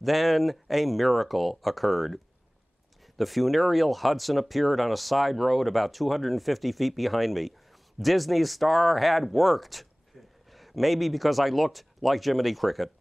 Then a miracle occurred. The funereal Hudson appeared on a side road about 250 feet behind me. Disney's star had worked. Maybe because I looked like Jiminy Cricket.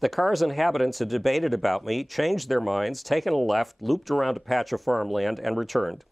The car's inhabitants had debated about me, changed their minds, taken a left, looped around a patch of farmland, and returned.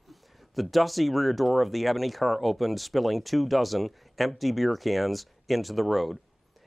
The dusty rear door of the ebony car opened, spilling two dozen empty beer cans into the road.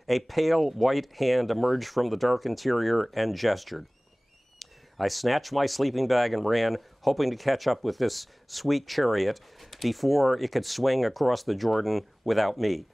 A pale white hand emerged from the dark interior and gestured. I snatched my sleeping bag and ran, hoping to catch up with this sweet chariot before it could swing across the Jordan without me.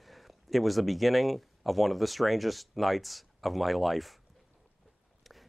It was the beginning of one of the strangest nights of my life.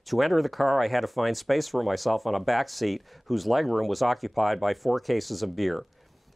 To enter the car, I had to find space for myself on a back seat whose legroom was occupied by four cases of beer.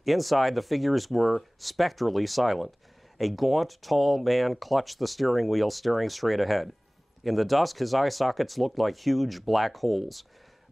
Inside, the figures were spectrally silent. A gaunt, tall man clutched the steering wheel, staring straight ahead. In the dusk, his eye sockets looked like huge black holes.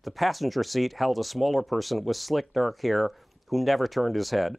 The passenger seat held a smaller person with slick dark hair who never turned his head.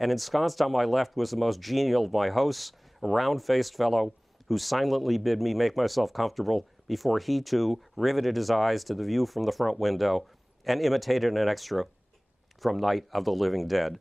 And ensconced on my left was the most genial of my hosts, a round faced fellow who silently bid me make myself comfortable before he too riveted his eyes to the view from the front window and imitated an extra from Night of the Living Dead.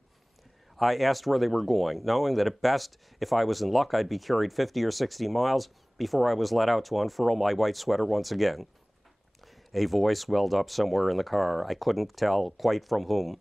I asked where they were going, knowing that at best, if I was in luck, I'd be carried 50 or 60 miles before I was let out to unfurl my white sweater once again. A voice welled up somewhere in the car. I couldn't tell quite from whom,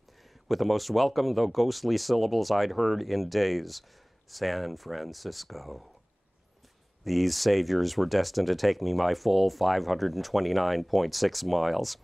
with the most welcome, though ghostly syllables I'd heard in days San Francisco. These saviors were destined to take me my full 529.6 miles.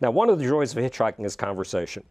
Now, one of the joys of hitchhiking is conversation.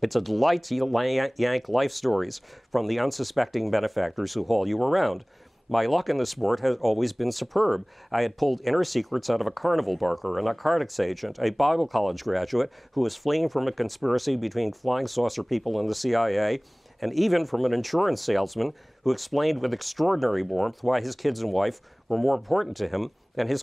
It's a delight to yank life stories from the unsuspecting benefactors who haul you around. My luck in the sport has always been superb. I had pulled inner secrets out of a carnival barker, a narcotics agent, a Bible college graduate who was fleeing from a conspiracy between flying saucer people and the CIA, and even from an insurance salesman who explained with extraordinary warmth why his kids and wife were more important to him than his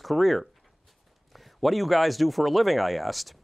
career. What do you guys do for a living? I asked.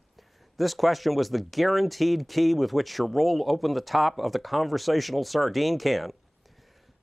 This question was the guaranteed key with which to roll open the top of the conversational sardine can.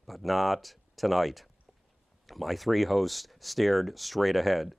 But not tonight. My three hosts stared straight ahead.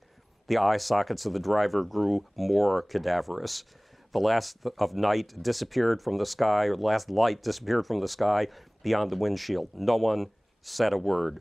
The eye sockets of the driver grew more cadaverous. The last of night disappeared from the sky, or the last light disappeared from the sky beyond the windshield. No one said a word.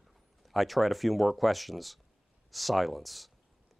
I tried a few more questions. Silence,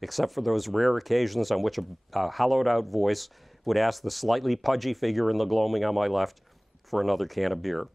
except for those rare occasions on which a, a hollowed out voice would ask the slightly pudgy figure in the gloaming on my left for another can of beer.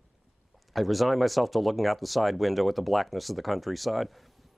I resigned myself to looking out the side window at the blackness of the countryside.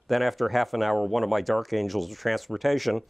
Then, after half an hour, one of my dark angels of transportation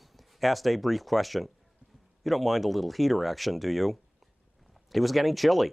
asked a brief question You don't mind a little heater action, do you? It was getting chilly.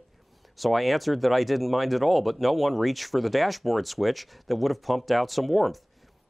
So I answered that I didn't mind at all, but no one reached for the dashboard switch that would have pumped out some warmth.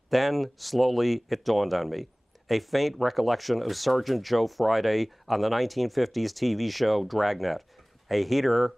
Then, slowly, it dawned on me. A faint recollection of Sergeant Joe Friday on the 1950s TV show Dragnet. A heater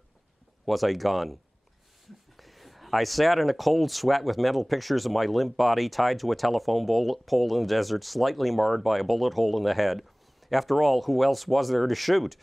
was a gun. I sat in a cold sweat with mental pictures of my limp body tied to a telephone pole in the desert, slightly marred by a bullet hole in the head. After all, who else was there to shoot?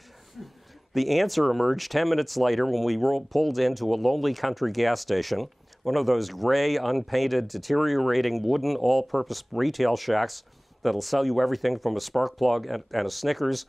The answer emerged 10 minutes later when we pulled into a lonely country gas station, one of those gray, unpainted, deteriorating wooden all purpose retail shacks that'll sell you everything from a spark plug and, and a Snickers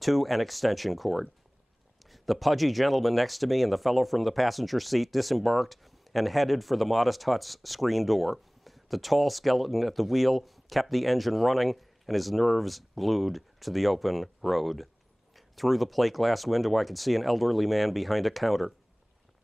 to an extension cord. The pudgy gentleman next to me and the fellow from the passenger seat disembarked and headed for the modest hut's screen door. The tall skeleton at the wheel kept the engine running and his nerves glued to the open road. Through the plate glass window, I could see an elderly man behind a counter.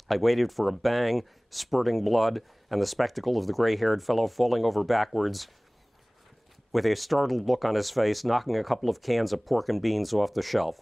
I waited for a bang, spurting blood, and the spectacle of the gray haired fellow falling over backwards with a startled look on his face, knocking a couple of cans of pork and beans off the shelf.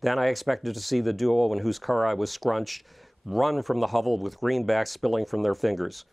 Then I expected to see the duo in whose car I was scrunched run from the hovel with greenbacks spilling from their fingers.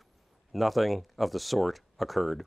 Nothing of the sort occurred.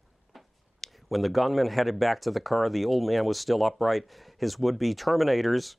When the gunman headed back to the car, the old man was still upright. His would be terminators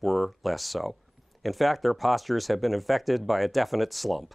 were less so. In fact, their postures had been infected by a definite slump.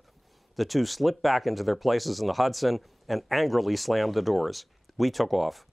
The two slipped back into their places in the Hudson and angrily slammed the doors. We took off.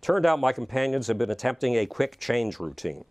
Turned out my companions had been attempting a quick change routine.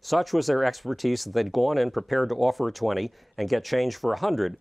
Such was their expertise that they'd gone in prepared to offer a 20 and get change for a 100.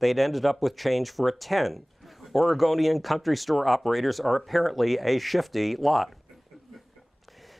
They'd ended up with change for a 10. Oregonian country store operators are apparently a shifty lot.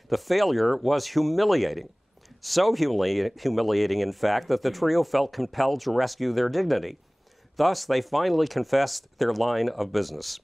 The failure was humiliating. So humili- humiliating, in fact, that the trio felt compelled to rescue their dignity. Thus, they finally confessed their line of business.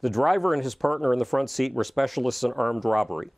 The driver and his partner in the front seat were specialists in armed robbery.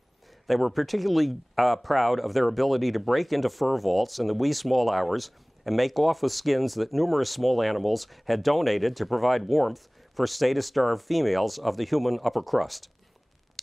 They were particularly uh, proud of their ability to break into fur vaults in the wee small hours and make off with skins that numerous small animals had donated to provide warmth for status starved females of the human upper crust.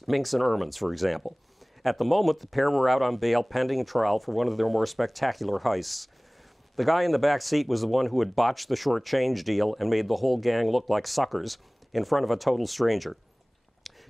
Minks and ermines, for example. At the moment, the pair were out on bail pending trial for one of their more spectacular heists. The guy in the back seat was the one who had botched the short change deal and made the whole gang look like suckers in front of a total stranger.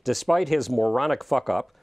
Despite his moronic fuck up,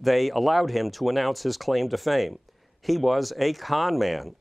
they allowed him to announce his claim to fame. He was a con man.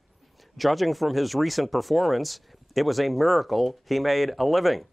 Judging from his recent performance, it was a miracle he made a living.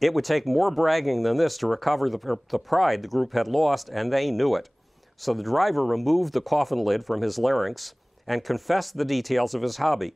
It would take more bragging than this to recover the, the, pride the group had lost, and they knew it. So the driver removed the coffin lid from his larynx and confessed the details of his hobby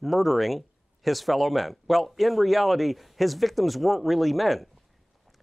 murdering his fellow men. Well, in reality, his victims weren't really men,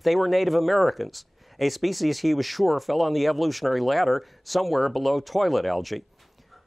they were Native Americans a species he was sure fell on the evolutionary ladder somewhere below toilet algae.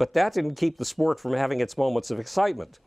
But that didn't keep the sport from having its moments of excitement.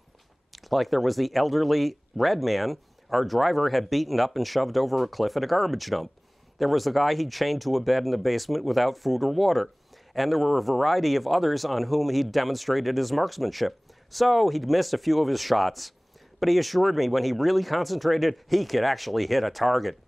Like there was the elderly red man our driver had beaten up and shoved over a cliff at a garbage dump. There was the guy he'd chained to a bed in the basement without food or water. And there were a variety of others on whom he'd demonstrated his marksmanship. So he'd missed a few of his shots. But he assured me when he really concentrated, he could actually hit a target.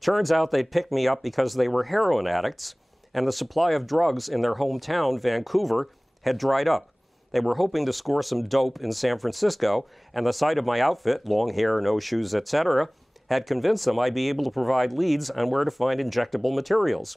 Turns out they picked me up because they were heroin addicts, and the supply of drugs in their hometown, Vancouver, had dried up. They were hoping to score some dope in San Francisco, and the sight of my outfit, long hair, no shoes, etc., had convinced them I'd be able to provide leads on where to find injectable materials.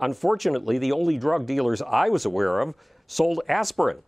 Unfortunately, the only drug dealers I was aware of sold aspirin.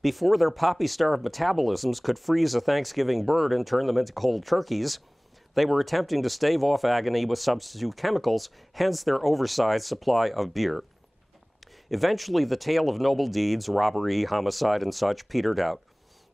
Before their poppy starved metabolisms could freeze a Thanksgiving bird and turn them into cold turkeys, they were attempting to stave off agony with substitute chemicals, hence their oversized supply of beer. Eventually, the tale of noble deeds, robbery, homicide, and such petered out.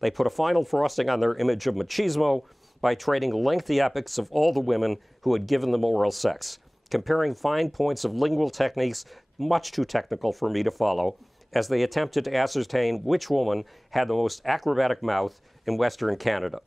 They put a final frosting on their image of machismo by trading lengthy epics of all the women who had given them oral sex, comparing fine points of lingual techniques much too technical for me to follow, as they attempted to ascertain which woman had the most acrobatic mouth in Western Canada.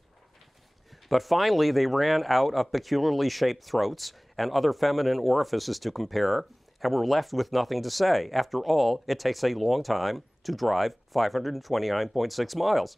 But finally, they ran out of peculiarly shaped throats and other feminine orifices to compare and were left with nothing to say. After all, it takes a long time to drive 529.6 miles.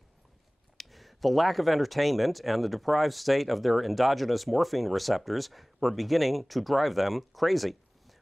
The lack of entertainment and the deprived state of their endogenous morphine receptors were beginning to drive them crazy.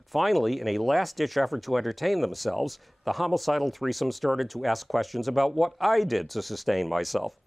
Finally, in a last ditch effort to entertain themselves, the homicidal threesome started to ask questions about what I did to sustain myself.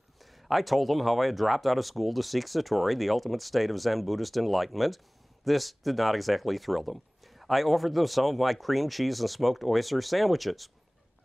I told them how I had dropped out of school to seek Satori, the ultimate state of Zen Buddhist enlightenment. This did not exactly thrill them. I offered them some of my cream cheese and smoked oyster sandwiches.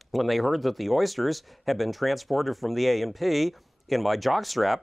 When they heard that the oysters had been transported from the A&P in my jockstrap,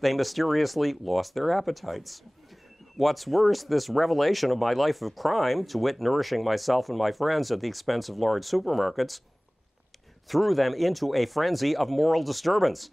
they mysteriously lost their appetites. What's worse, this revelation of my life of crime, to wit, nourishing myself and my friends at the expense of large supermarkets, threw them into a frenzy of moral disturbance.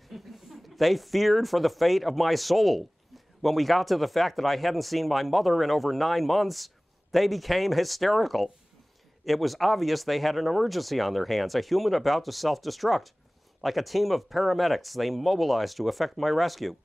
They feared for the fate of my soul. When we got to the fact that I hadn't seen my mother in over nine months, they became hysterical. It was obvious they had an emergency on their hands, a human about to self destruct. Like a team of paramedics, they mobilized to effect my rescue.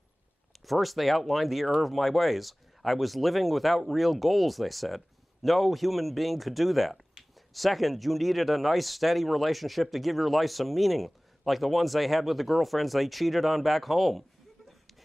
First, they outlined the error of my ways. I was living without real goals, they said. No human being could do that. Second, you needed a nice, steady relationship to give your life some meaning. Like the ones they had with the girlfriends they cheated on back home.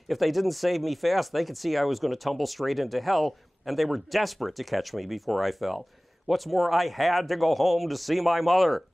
If they didn't save me fast, they could see I was going to tumble straight into hell, and they were desperate to catch me before I fell. What's more, I had to go home to see my mother.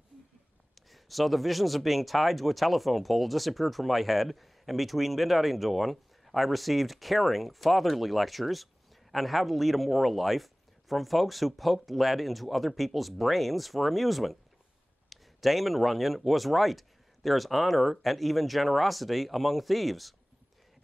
So the visions of being tied to a telephone pole disappeared from my head, and between midnight and dawn, I received caring, fatherly lectures on how to lead a moral life from folks who poked lead into other people's brains for amusement. Damon Runyon was right. There's honor and even generosity among thieves.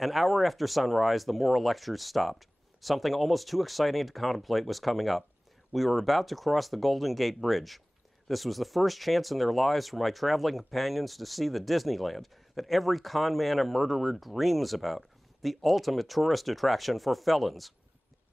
An hour after sunrise, the moral lectures stopped. Something almost too exciting to contemplate was coming up. We were about to cross the Golden Gate Bridge. This was the first chance in their lives for my traveling companions to see the Disneyland that every con man and murderer dreams about, the ultimate tourist attraction for felons,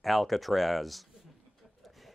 Alcatraz.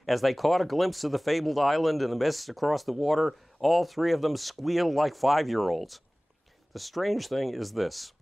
As they caught a glimpse of the fabled island in the mist across the water, all three of them squealed like five year olds. The strange thing is this.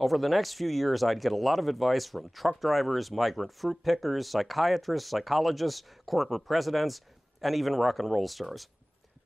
Over the next few years, I'd get a lot of advice from truck drivers, migrant fruit pickers, psychiatrists, psychologists, corporate presidents, and even rock and roll stars.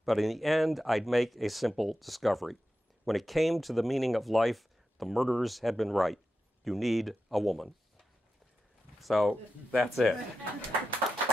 But in the end, I'd make a simple discovery. When it came to the meaning of life, the murderers had been right. You need a woman. So that's it.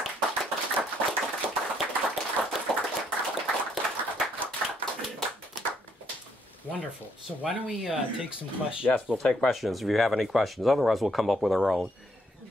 Wonderful. So why don't we uh, take some questions? Yes, we'll take questions if you have any questions. Otherwise, we'll come up with our own.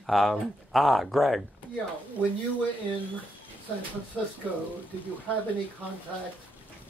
Um, ah, Greg. Yeah, when you were in San Francisco, did you have any contact,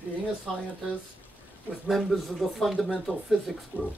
being a scientist, with members of the fundamental physics group?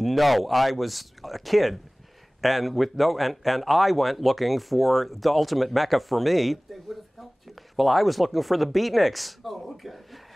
No, I was a kid, and with no, and, and I went looking for the ultimate mecca for me. They would have helped you. Well, I was looking for the beatniks. Oh, okay.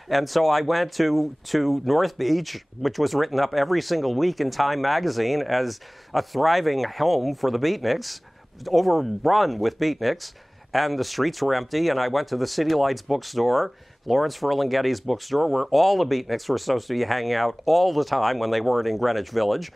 And so I went to, to North Beach, which was written up every single week in Time magazine as a thriving home for the beatniks, overrun with beatniks. And the streets were empty. And I went to the City Lights bookstore, Lawrence Ferlinghetti's bookstore, where all the beatniks were supposed to be hanging out all the time when they weren't in Greenwich Village.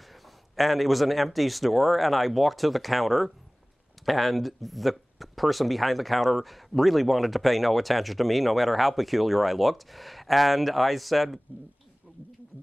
And it was an empty store. And I walked to the counter, and the person behind the counter really wanted to pay no attention to me, no matter how peculiar I looked. And I said,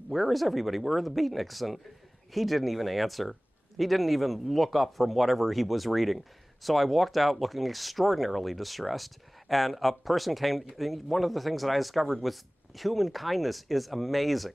Where is everybody? Where are the beatniks? And he didn't even answer. He didn't even look up from whatever he was reading. So I walked out looking extraordinarily distressed. And a person came. One of the things that I discovered was human kindness is amazing.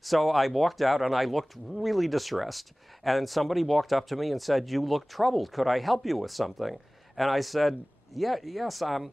So I walked out and I looked really distressed. And somebody walked up to me and said, You look troubled. Could I help you with something? And I said, yeah, yes, I'm,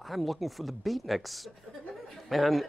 I'm looking for the beatniks. and,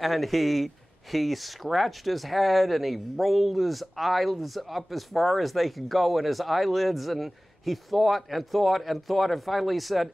and he, he scratched his head and he rolled his eyes up as far as they could go and his eyelids and he thought and thought and thought and finally said,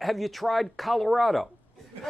have you tried Colorado?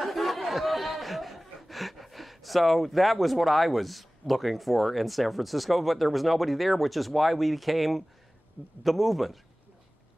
so that was what I was looking for in San Francisco, but there was nobody there, which is why we became the movement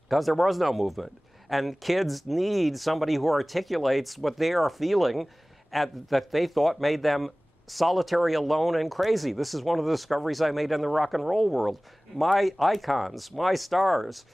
because there was no movement. And kids need somebody who articulates what they are feeling at, that they thought made them solitary, alone, and crazy. This is one of the discoveries I made in the rock and roll world. My icons, my stars,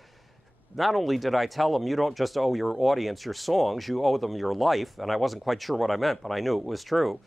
not only did I tell them you don't just owe your audience your songs, you owe them your life, and I wasn't quite sure what I meant, but I knew it was true.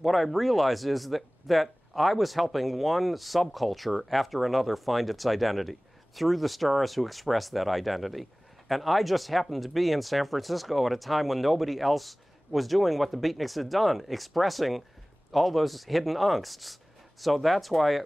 What I realized is that, that I was helping one subculture after another find its identity through the stars who express that identity. And I just happened to be in San Francisco at a time when nobody else was doing what the beatniks had done, expressing all those hidden angsts. So that's why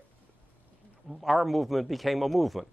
our movement became a movement.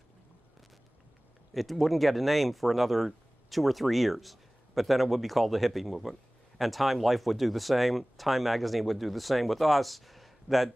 It wouldn't get a name for another two or three years, but then it would be called the hippie movement. And Time Life would do the same, Time Magazine would do the same with us, that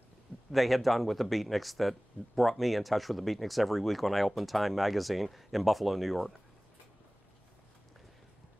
they had done with the beatniks that brought me in touch with the beatniks every week when I opened Time magazine in Buffalo, New York.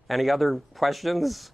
Any other questions?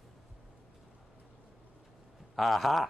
Aha.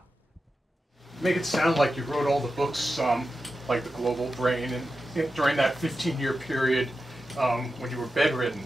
Make it sound like you wrote all the books, um, like The Global Brain, and during that 15 year period um, when you were bedridden,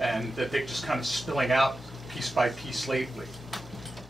and that they're just kind of spilling out piece by piece lately.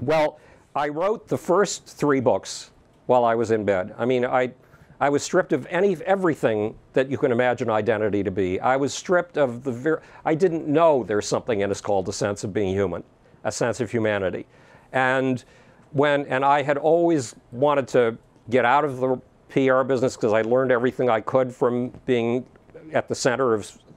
Well, I wrote the first three books while I was in bed. I mean, I, I was stripped of any everything that you can imagine identity to be. I was stripped of the ver- I didn't know there's something in us called a sense of being human, a sense of humanity. And when, and I had always wanted to get out of the PR business because I learned everything I could from being at the center of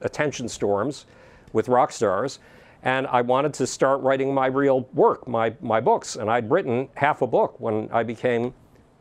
attention storms with rock stars. And I wanted to start writing my real work, my, my books. And I'd written half a book when I became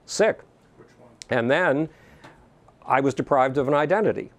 sick. And then I was deprived of an identity.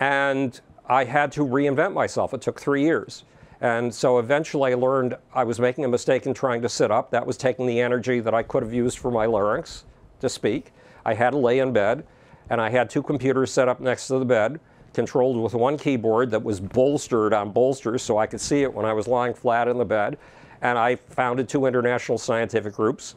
And I had to reinvent myself. It took three years. And so eventually I learned I was making a mistake in trying to sit up. That was taking the energy that I could have used for my larynx to speak. I had to lay in bed, and I had two computers set up next to the bed, controlled with one keyboard that was bolstered on bolsters so I could see it when I was lying flat in the bed. And I founded two international scientific groups,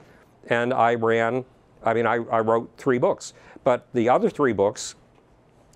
and I ran, I mean, I, I wrote three books. But the other three books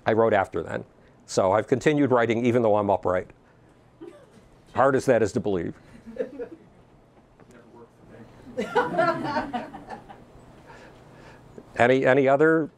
I wrote after then. So I've continued writing even though I'm upright. Hard as that is to believe. any any other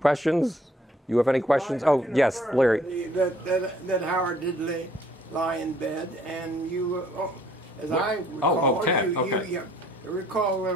questions? You have any questions? Oh, yes, Larry. That, that, that Howard did lay, lie in bed, and you, uh, oh, as I recall, oh, Ted, you, okay. you, yeah, recall. Uh,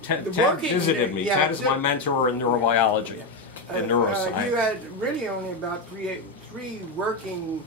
Ted, The Ted working- visited me. yeah, Ted is my mentor in neurobiology and uh, neuroscience. you had really only about three three working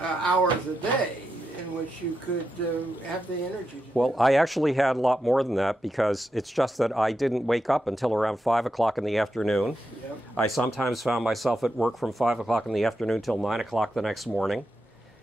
uh, hours a day in which you could uh, have the energy. To Well, I actually had a lot more than that because it's just that I didn't wake up until around 5 o'clock in the afternoon. Yep. I sometimes found myself at work from 5 o'clock in the afternoon till 9 o'clock the next morning.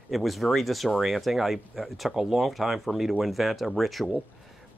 It was very disorienting. I, uh, it took a long time for me to invent a ritual.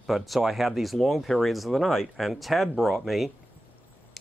But so I had these long periods of the night. And Ted brought me,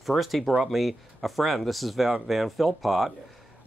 first he brought me a friend. This is Van, Van Philpott.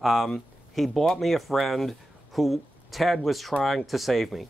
Um, he bought me a friend who Ted was trying to save me.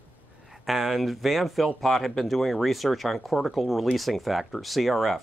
And Van Philpott had been doing research on cortical releasing factor, CRF.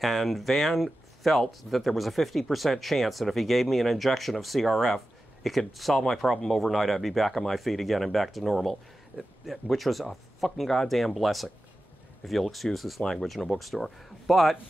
And Van felt that there was a 50% chance that if he gave me an injection of CRF, it could solve my problem overnight. I'd be back on my feet again and back to normal, which was a fucking goddamn blessing, if you'll excuse this language in a bookstore. But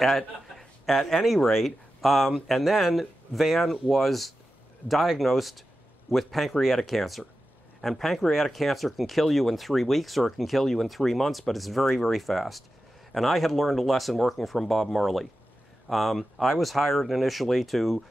at, at any rate, um, and then Van was diagnosed with pancreatic cancer. And pancreatic cancer can kill you in three weeks or it can kill you in three months, but it's very, very fast. And I had learned a lesson working from Bob Marley. Um, I was hired initially to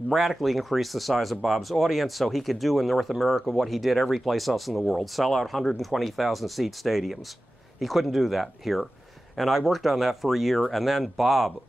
radically increase the size of Bob's audience so he could do in North America what he did every place else in the world sell out 120,000 seat stadiums. He couldn't do that here. And I worked on that for a year, and then Bob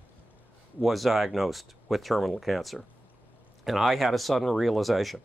was diagnosed with terminal cancer. And I had a sudden realization.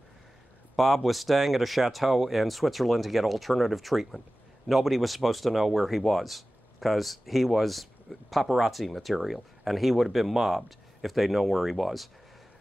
Bob was staying at a chateau in Switzerland to get alternative treatment. Nobody was supposed to know where he was because he was paparazzi material and he would have been mobbed if they'd where he was.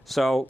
So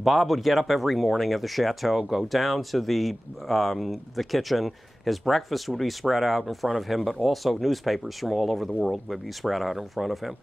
Bob would get up every morning at the chateau, go down to the, um, the kitchen. His breakfast would be spread out in front of him, but also newspapers from all over the world would be spread out in front of him.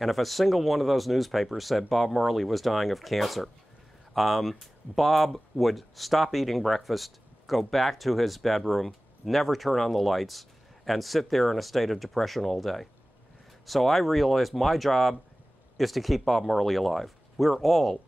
And if a single one of those newspapers said Bob Marley was dying of cancer, um, Bob would stop eating breakfast, go back to his bedroom, never turn on the lights, and sit there in a state of depression all day. So I realized my job is to keep Bob Marley alive. We're all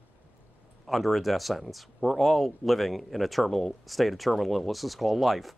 under a death sentence. We're all living in a terminal state of terminal illness. It's called life.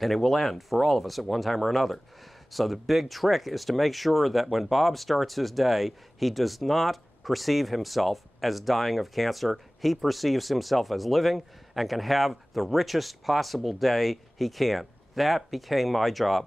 And it will end for all of us at one time or another. So the big trick is to make sure that when Bob starts his day, he does not perceive himself as dying of cancer. He perceives himself as living and can have the richest possible day he can. That became my job.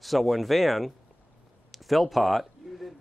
So when Van Philpott did.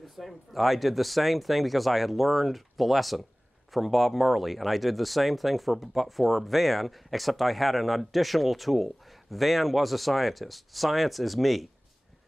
I did the same thing because I had learned the lesson from Bob Marley, and I did the same thing for for Van, except I had an additional tool. Van was a scientist. Science is me.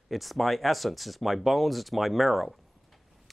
It's my essence. It's my bones. It's my marrow.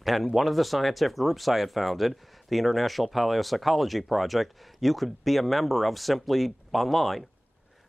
And one of the scientific groups I had founded, the International Paleopsychology Project, you could be a member of simply online.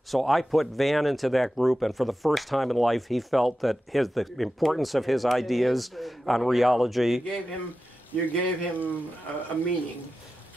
So I put Van into that group, and for the first time in life, he felt that his, the importance of his ideas on rheology. You gave him, you gave him a, a meaning,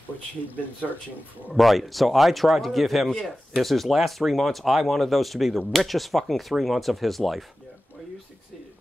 which he'd been searching for. Right. So I tried to give him, this his last three months, I wanted those to be the richest fucking three months of his life. Well, you succeeded.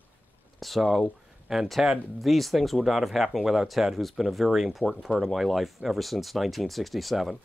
So, and Ted, these things would not have happened without Ted, who's been a very important part of my life ever since 1967.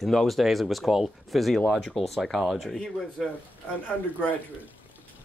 In those days, it was called physiological psychology. He was a, an undergraduate.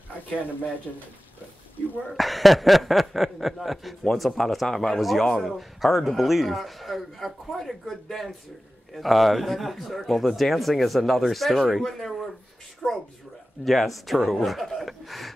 I can't imagine it, but you were. in the 1950s. Once upon a time, I was young. Hard to uh, believe. uh, uh, uh, quite a good dancer. the Uh, Well, the dancing is another especially story. when there were strobes around. Yes, true.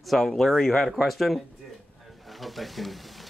So, Larry, you had a question? I did. I, hope I can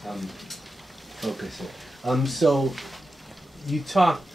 um, focus it. Um, so, you talked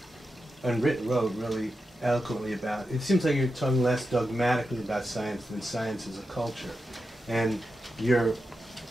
and writ- wrote really eloquently about. It seems like you're talking less dogmatically about science than science as a culture, and your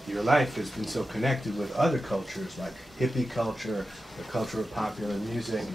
your life has been so connected with other cultures like hippie culture, the culture of popular music,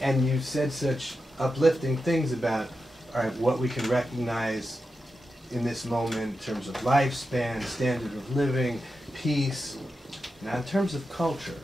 and you said such uplifting things about all right, what we can recognize in this moment in terms of lifespan, standard of living, peace. Now, in terms of culture,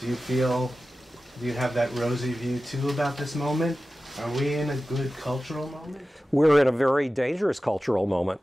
do you feel, do you have that rosy view too about this moment? Are we in a good cultural moment? We're in a very dangerous cultural moment.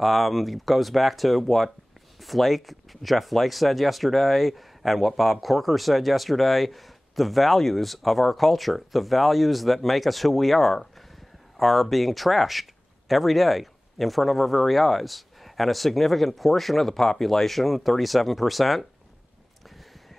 Um, it goes back to what Flake, Jeff Flake said yesterday, and what Bob Corker said yesterday. The values of our culture, the values that make us who we are, are being trashed every day in front of our very eyes. And a significant portion of the population, 37%,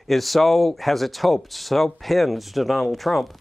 is so, has its hopes so pinned to Donald Trump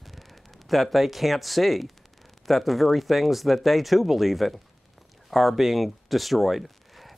that they can't see that the very things that they too believe in are being destroyed.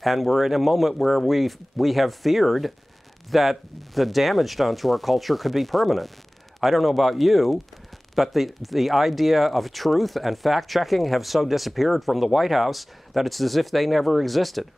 And we're in a moment where we we have feared that the damage done to our culture could be permanent. I don't know about you, but the, the idea of truth and fact checking have so disappeared from the White House that it's as if they never existed.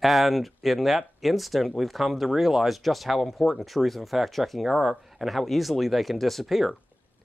And in that instant, we've come to realize just how important truth and fact checking are and how easily they can disappear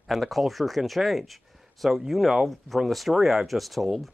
and the culture can change. So, you know from the story I've just told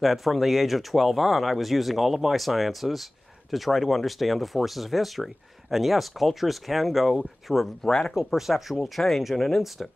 that from the age of 12 on, I was using all of my sciences to try to understand the forces of history. And yes, cultures can go through a radical perceptual change in an instant.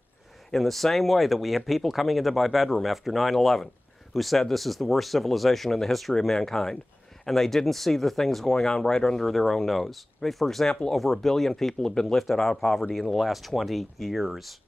In the same way that we have people coming into my bedroom after 9 11 who said this is the worst civilization in the history of mankind. And they didn't see the things going on right under their own nose. I mean, for example, over a billion people have been lifted out of poverty in the last 20 years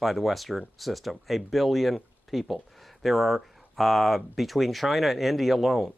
by the Western system. A billion people. There are, uh, between China and India alone,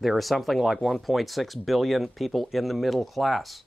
there are something like 1.6 billion people in the middle class,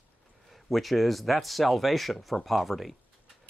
which is that's salvation from poverty.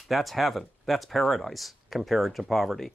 That's heaven. That's paradise compared to poverty.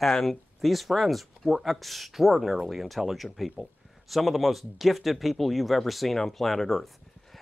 And these friends were extraordinarily intelligent people, some of the most gifted people you've ever seen on planet Earth.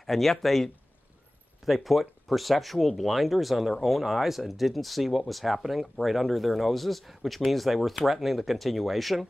And yet they they put perceptual blinders on their own eyes and didn't see what was happening right under their noses, which means they were threatening the continuation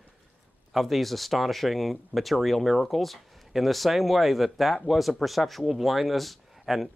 of these astonishing material miracles in the same way that that was a perceptual blindness and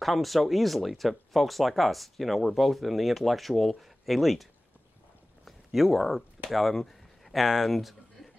comes so easily to folks like us. You know, we're both in the intellectual elite. You are, um, and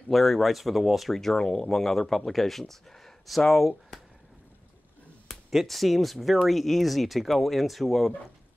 Larry writes for the Wall Street Journal, among other publications. So it seems very easy to go into a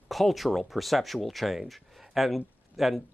cultural perceptual change. And, and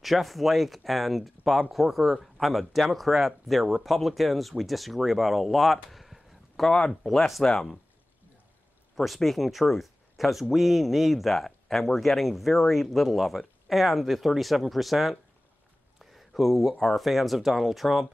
Jeff Flake and Bob Corker, I'm a Democrat, they're Republicans, we disagree about a lot. God bless them for speaking truth, because we need that, and we're getting very little of it. And the 37% who are fans of Donald Trump,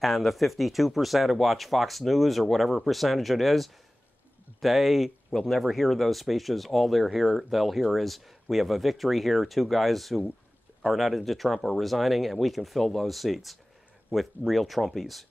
and the 52% who watch Fox News or whatever percentage it is, they will never hear those speeches. All they'll hear, they'll hear is, we have a victory here. Two guys who are not into Trump are resigning, and we can fill those seats with real Trumpies.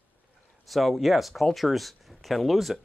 So, yes, cultures can lose it.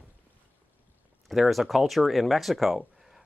There is a culture in Mexico,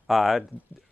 uh,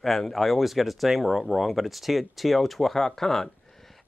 and I always get its name wrong, but it's Teotihuacan.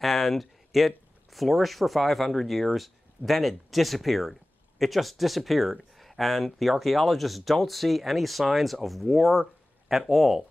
And it flourished for 500 years, then it disappeared. It just disappeared. And the archaeologists don't see any signs of war at all.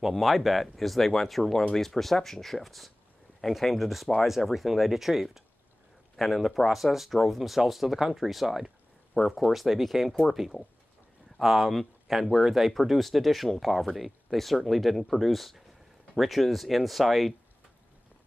Well, my bet is they went through one of these perception shifts and came to despise everything they'd achieved. And in the process, drove themselves to the countryside, where, of course, they became poor people um, and where they produced additional poverty. They certainly didn't produce riches, insight,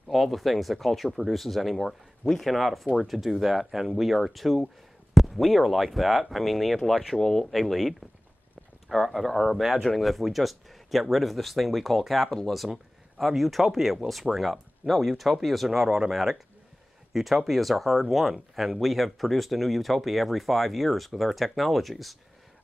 all the things that culture produces anymore. We cannot afford to do that, and we are too, we are like that. I mean, the intellectual elite are, are imagining that if we just get rid of this thing we call capitalism, a utopia will spring up. No, utopias are not automatic. Utopias are hard won, and we have produced a new utopia every five years with our technologies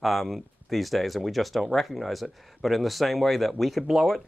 um, these days, and we just don't recognize it. But in the same way that we could blow it,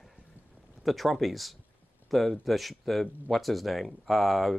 the Trumpies, the the, the what's his name, uh,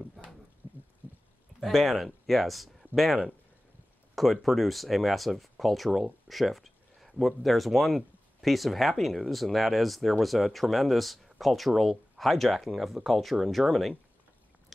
Bannon, yes, Bannon, could produce a massive cultural shift. There's one piece of happy news, and that is there was a tremendous cultural hijacking of the culture in Germany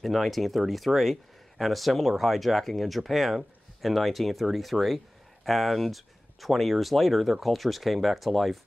in 1933, and a similar hijacking in Japan in 1933. And 20 years later, their cultures came back to life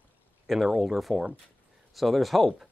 in their older form. So there's hope.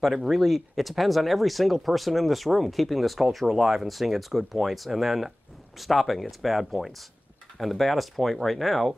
But it really it depends on every single person in this room keeping this culture alive and seeing its good points and then stopping its bad points. And the baddest point right now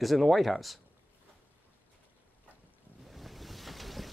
is in the White House.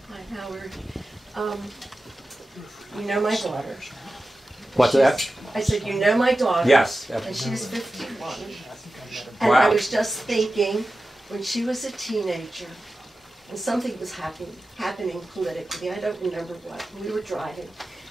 Hi, Howard. Um, you know my daughter. What's She's- I said, you know my daughter. Yes. And she's 51. And I was just thinking, when she was a teenager, and something was happening, happening politically, I don't remember what, we were driving,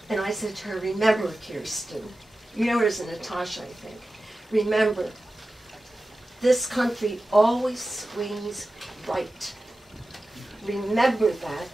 and I said to her, remember, Kirsten, you know her as Natasha, I think, remember, this country always swings right. Remember that,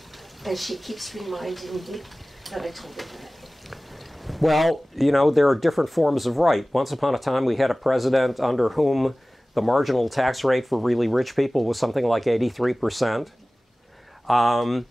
and she keeps reminding me that I told her that. Well, you know, there are different forms of right. Once upon a time, we had a president under whom the marginal tax rate for really rich people was something like 83%. Um,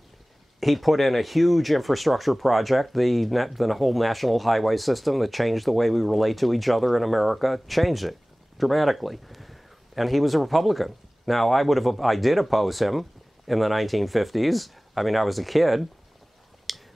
he put in a huge infrastructure project, the, the whole national highway system that changed the way we relate to each other in America, changed it dramatically. And he was a Republican. Now, I would have, I did oppose him in the 1950s. I mean, I was a kid.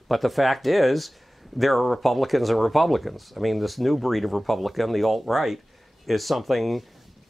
But the fact is, there are Republicans and Republicans. I mean, this new breed of Republican, the alt right, is something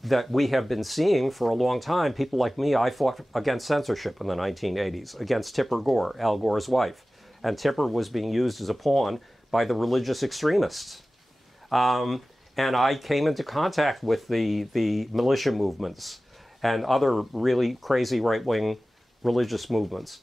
that we have been seeing for a long time. People like me, I fought against censorship in the 1980s, against Tipper Gore, Al Gore's wife. And Tipper was being used as a pawn by the religious extremists. Um, and I came into contact with the, the militia movements and other really crazy right wing religious movements.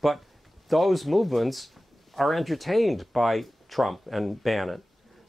But those movements are entertained by Trump and Bannon.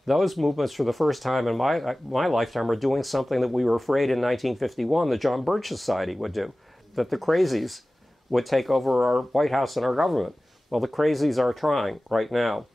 Those movements, for the first time in my, my lifetime, are doing something that we were afraid in 1951 the John Birch Society would do, that the crazies would take over our White House and our government. Well, the crazies are trying right now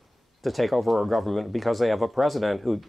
to take over our government because they have a president who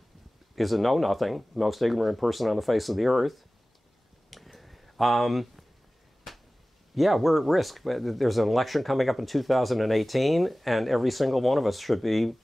is a know nothing, most ignorant person on the face of the earth. Um, yeah, we're at risk. There's an election coming up in 2018, and every single one of us should be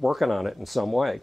working on it in some way.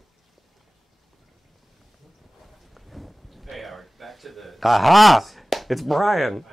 Hey Howard, back to the. Aha! It's Brian.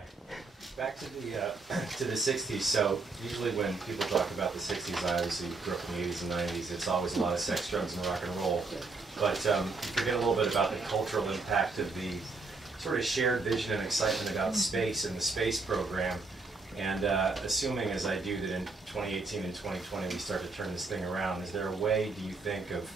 Back to the uh, to the '60s. So usually when people talk about the '60s, I obviously grew up in the '80s and '90s. It's always a lot of sex, drugs, and rock and roll. But um, you forget a little bit about the cultural impact of the sort of shared vision and excitement about space and the space program. And uh, assuming, as I do, that in 2018 and 2020 we start to turn this thing around, is there a way, do you think, of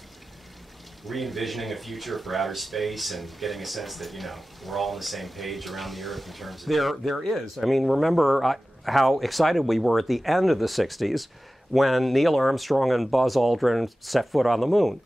re-envisioning a future for outer space and getting a sense that you know we're all on the same page around the Earth in terms of There, there is. I mean, remember uh, how excited we were at the end of the 60s when Neil Armstrong and Buzz Aldrin set foot on the moon.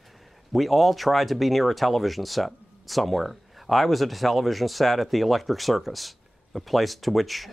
We all tried to be near a television set somewhere. I was at a television set at the Electric Circus, a place to which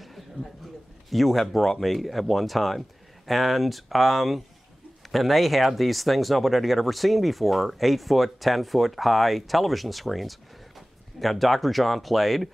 you had brought me at one time. And, um, and they had these things nobody had ever seen before eight foot, 10 foot high television screens. Now, Dr. John played,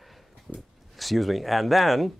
excuse me, and then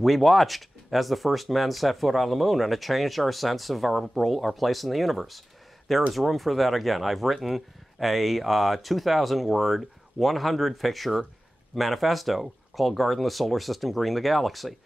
we watched as the first men set foot on the moon, and it changed our sense of our role, our place in the universe. There is room for that again. I've written a uh, 2,000 word, 100 picture manifesto called Garden the Solar System, Green the Galaxy.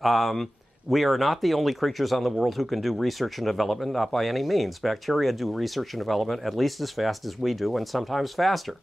Um, we are not the only creatures on the world who can do research and development, not by any means. Bacteria do research and development at least as fast as we do, and sometimes faster.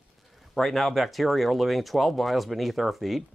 Right now, bacteria are living 12 miles beneath our feet,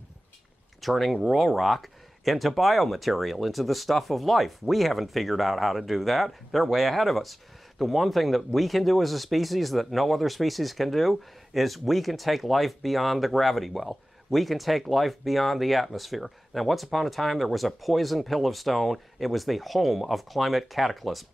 turning raw rock into biomaterial, into the stuff of life. We haven't figured out how to do that. They're way ahead of us. The one thing that we can do as a species that no other species can do is we can take life beyond the gravity well. we can take life beyond the atmosphere. Now, once upon a time, there was a poison pill of stone. It was the home of climate cataclysm.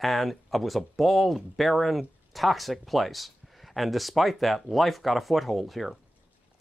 And it was a bald, barren, toxic place. And despite that, life got a foothold here.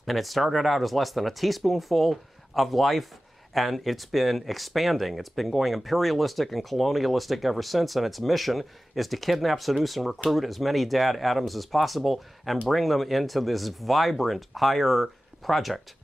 And it started out as less than a teaspoonful of life, and it's been expanding. It's been going imperialistic and colonialistic ever since, and its mission is to kidnap, seduce, and recruit as many dad atoms as possible and bring them into this vibrant, higher project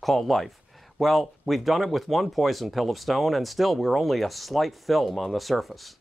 called life. Well, we've done it with one poison pill of stone, and still we're only a slight film on the surface.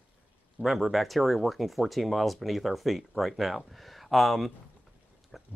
Remember, bacteria working 14 miles beneath our feet right now. Um,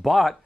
but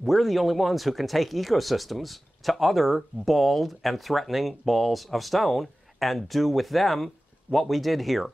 we're the only ones who can take ecosystems to other bald and threatening balls of stone and do with them what we did here.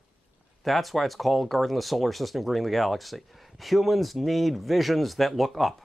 That's why it's called Garden the Solar System, Green the Galaxy. Humans need visions that look up.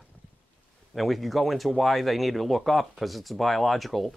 And we could go into why they need to look up because it's a biological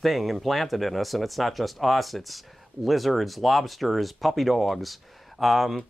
thing implanted in us, and it's not just us, it's lizards, lobsters, puppy dogs. Um,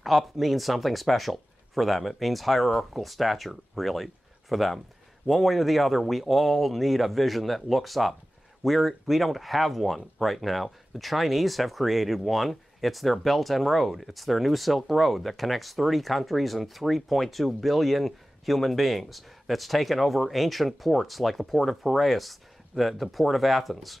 up means something special for them. It means hierarchical stature, really, for them. One way or the other, we all need a vision that looks up. We're, we don't have one right now. The Chinese have created one. It's their Belt and Road. It's their New Silk Road that connects 30 countries and 3.2 billion human beings. That's taken over ancient ports like the port of Piraeus, the, the port of Athens,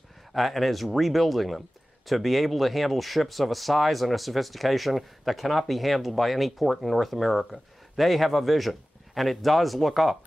uh, and is rebuilding them to be able to handle ships of a size and a sophistication that cannot be handled by any port in North America. They have a vision, and it does look up.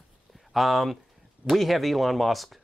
Um, we have Elon Musk.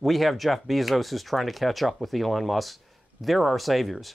We have Jeff Bezos who's trying to catch up with Elon Musk. They're our saviors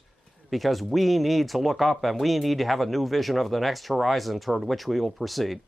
because we need to look up and we need to have a new vision of the next horizon toward which we will proceed.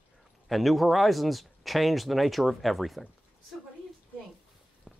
And new horizons change the nature of everything. So what do you think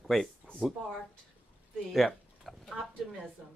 Wait, sparked the yeah. optimism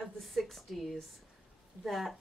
of the 60s that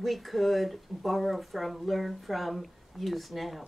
we could borrow from, learn from, use now?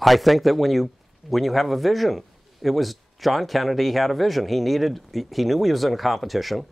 I think that when you when you have a vision, it was John Kennedy had a vision. He needed he- knew he was in a competition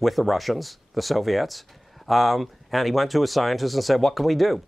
with the Russians, the Soviets, um, and he went to his scientists and said, "What can we do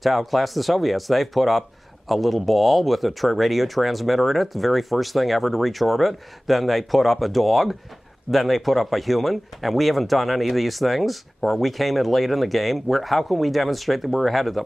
to outclass the Soviets?" They've put up a little ball with a tra- radio transmitter in it, the very first thing ever to reach orbit. Then they put up a dog. Then they put up a human, and we haven't done any of these things, or we came in late in the game. Where, how can we demonstrate that we're ahead of them?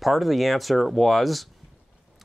Part of the answer was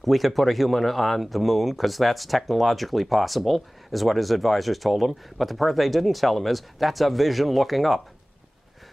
we could put a human on the moon because that's technologically possible, is what his advisors told him. But the part they didn't tell him is that's a vision looking up.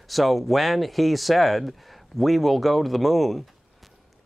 So when he said, we will go to the moon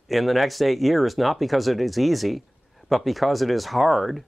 in the next eight years, not because it is easy, but because it is hard,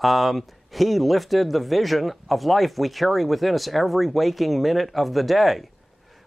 um, he lifted the vision of life we carry within us every waking minute of the day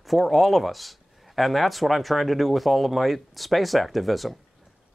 for all of us. And that's what I'm trying to do with all of my space activism.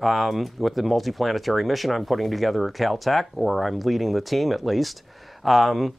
Um, with the multiplanetary mission I'm putting together at Caltech, or I'm leading the team at least, um,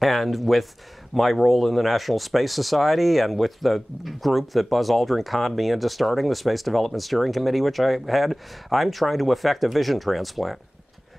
and with my role in the National Space Society and with the group that Buzz Aldrin conned me into starting, the Space Development Steering Committee, which I had, I'm trying to effect a vision transplant.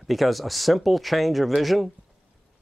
Because a simple change of vision,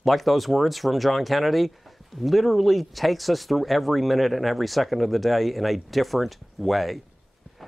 like those words from John Kennedy, literally takes us through every minute and every second of the day in a different way.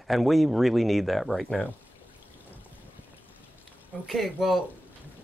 And we really need that right now. Okay, well,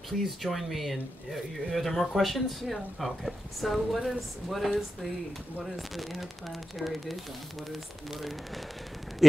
please join me in. Uh, are there more questions? Yeah. Oh, okay. So what is, what is the, what is the interplanetary vision? What is, what are you?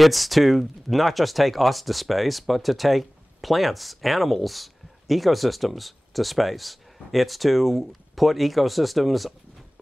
It's to not just take us to space, but to take plants, animals, ecosystems to space. It's to put ecosystems,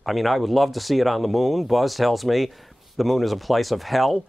I mean, I would love to see it on the moon. Buzz tells me the moon is a place of hell,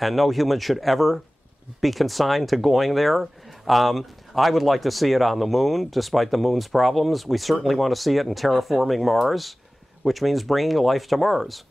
and no human should ever be consigned to going there. Um, I would like to see it on the moon, despite the moon's problems. We certainly want to see it in terraforming Mars, which means bringing life to Mars.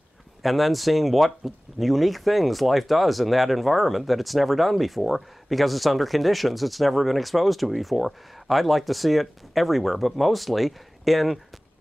And then seeing what unique things life does in that environment that it's never done before because it's under conditions it's never been exposed to before. I'd like to see it everywhere, but mostly in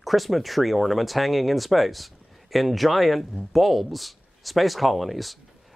Christmas tree ornaments hanging in space, in giant bulbs, space colonies,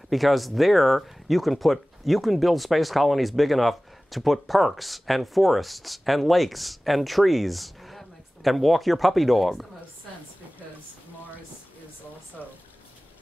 because there you can put you can build space colonies big enough to put parks and forests and lakes and trees That makes and walk your puppy dog. Makes the most sense because Mars is also,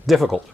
Difficult.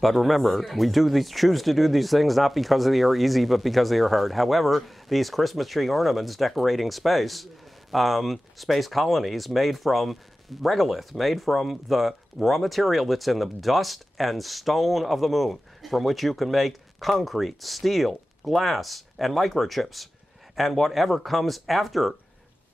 But remember, we do these, choose to do these things not because they are easy, but because they are hard. However, these Christmas tree ornaments decorating space, um, space colonies made from regolith, made from the raw material that's in the dust and stone of the moon, from which you can make concrete, steel, glass, and microchips. And whatever comes after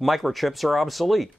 microchips are obsolete.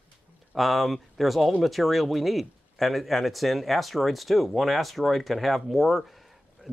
Um, there's all the material we need, and, it, and it's in asteroids too. One asteroid can have more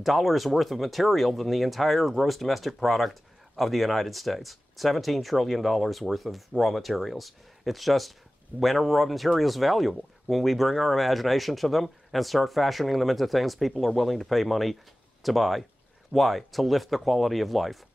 dollars worth of material than the entire gross domestic product of the United States. $17 trillion worth of raw materials. It's just when are raw materials valuable? When we bring our imagination to them and start fashioning them into things people are willing to pay money to buy. Why? To lift the quality of life.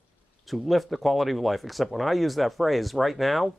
To lift the quality of life. Except when I use that phrase right now,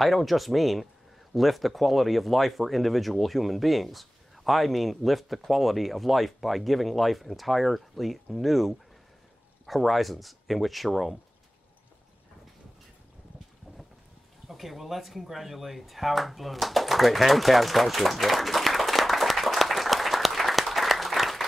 I don't just mean lift the quality of life for individual human beings. I mean lift the quality of life by giving life entirely new horizons in which to roam. Okay, well, let's congratulate Howard Bloom. Great, hand caps, thank you.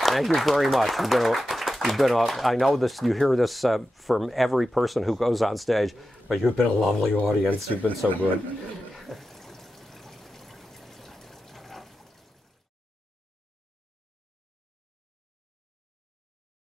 Thank you very much. You've been, a, you've been. A, I know this. You hear this uh, from every person who goes on stage, but you've been a lovely audience. You've been so good.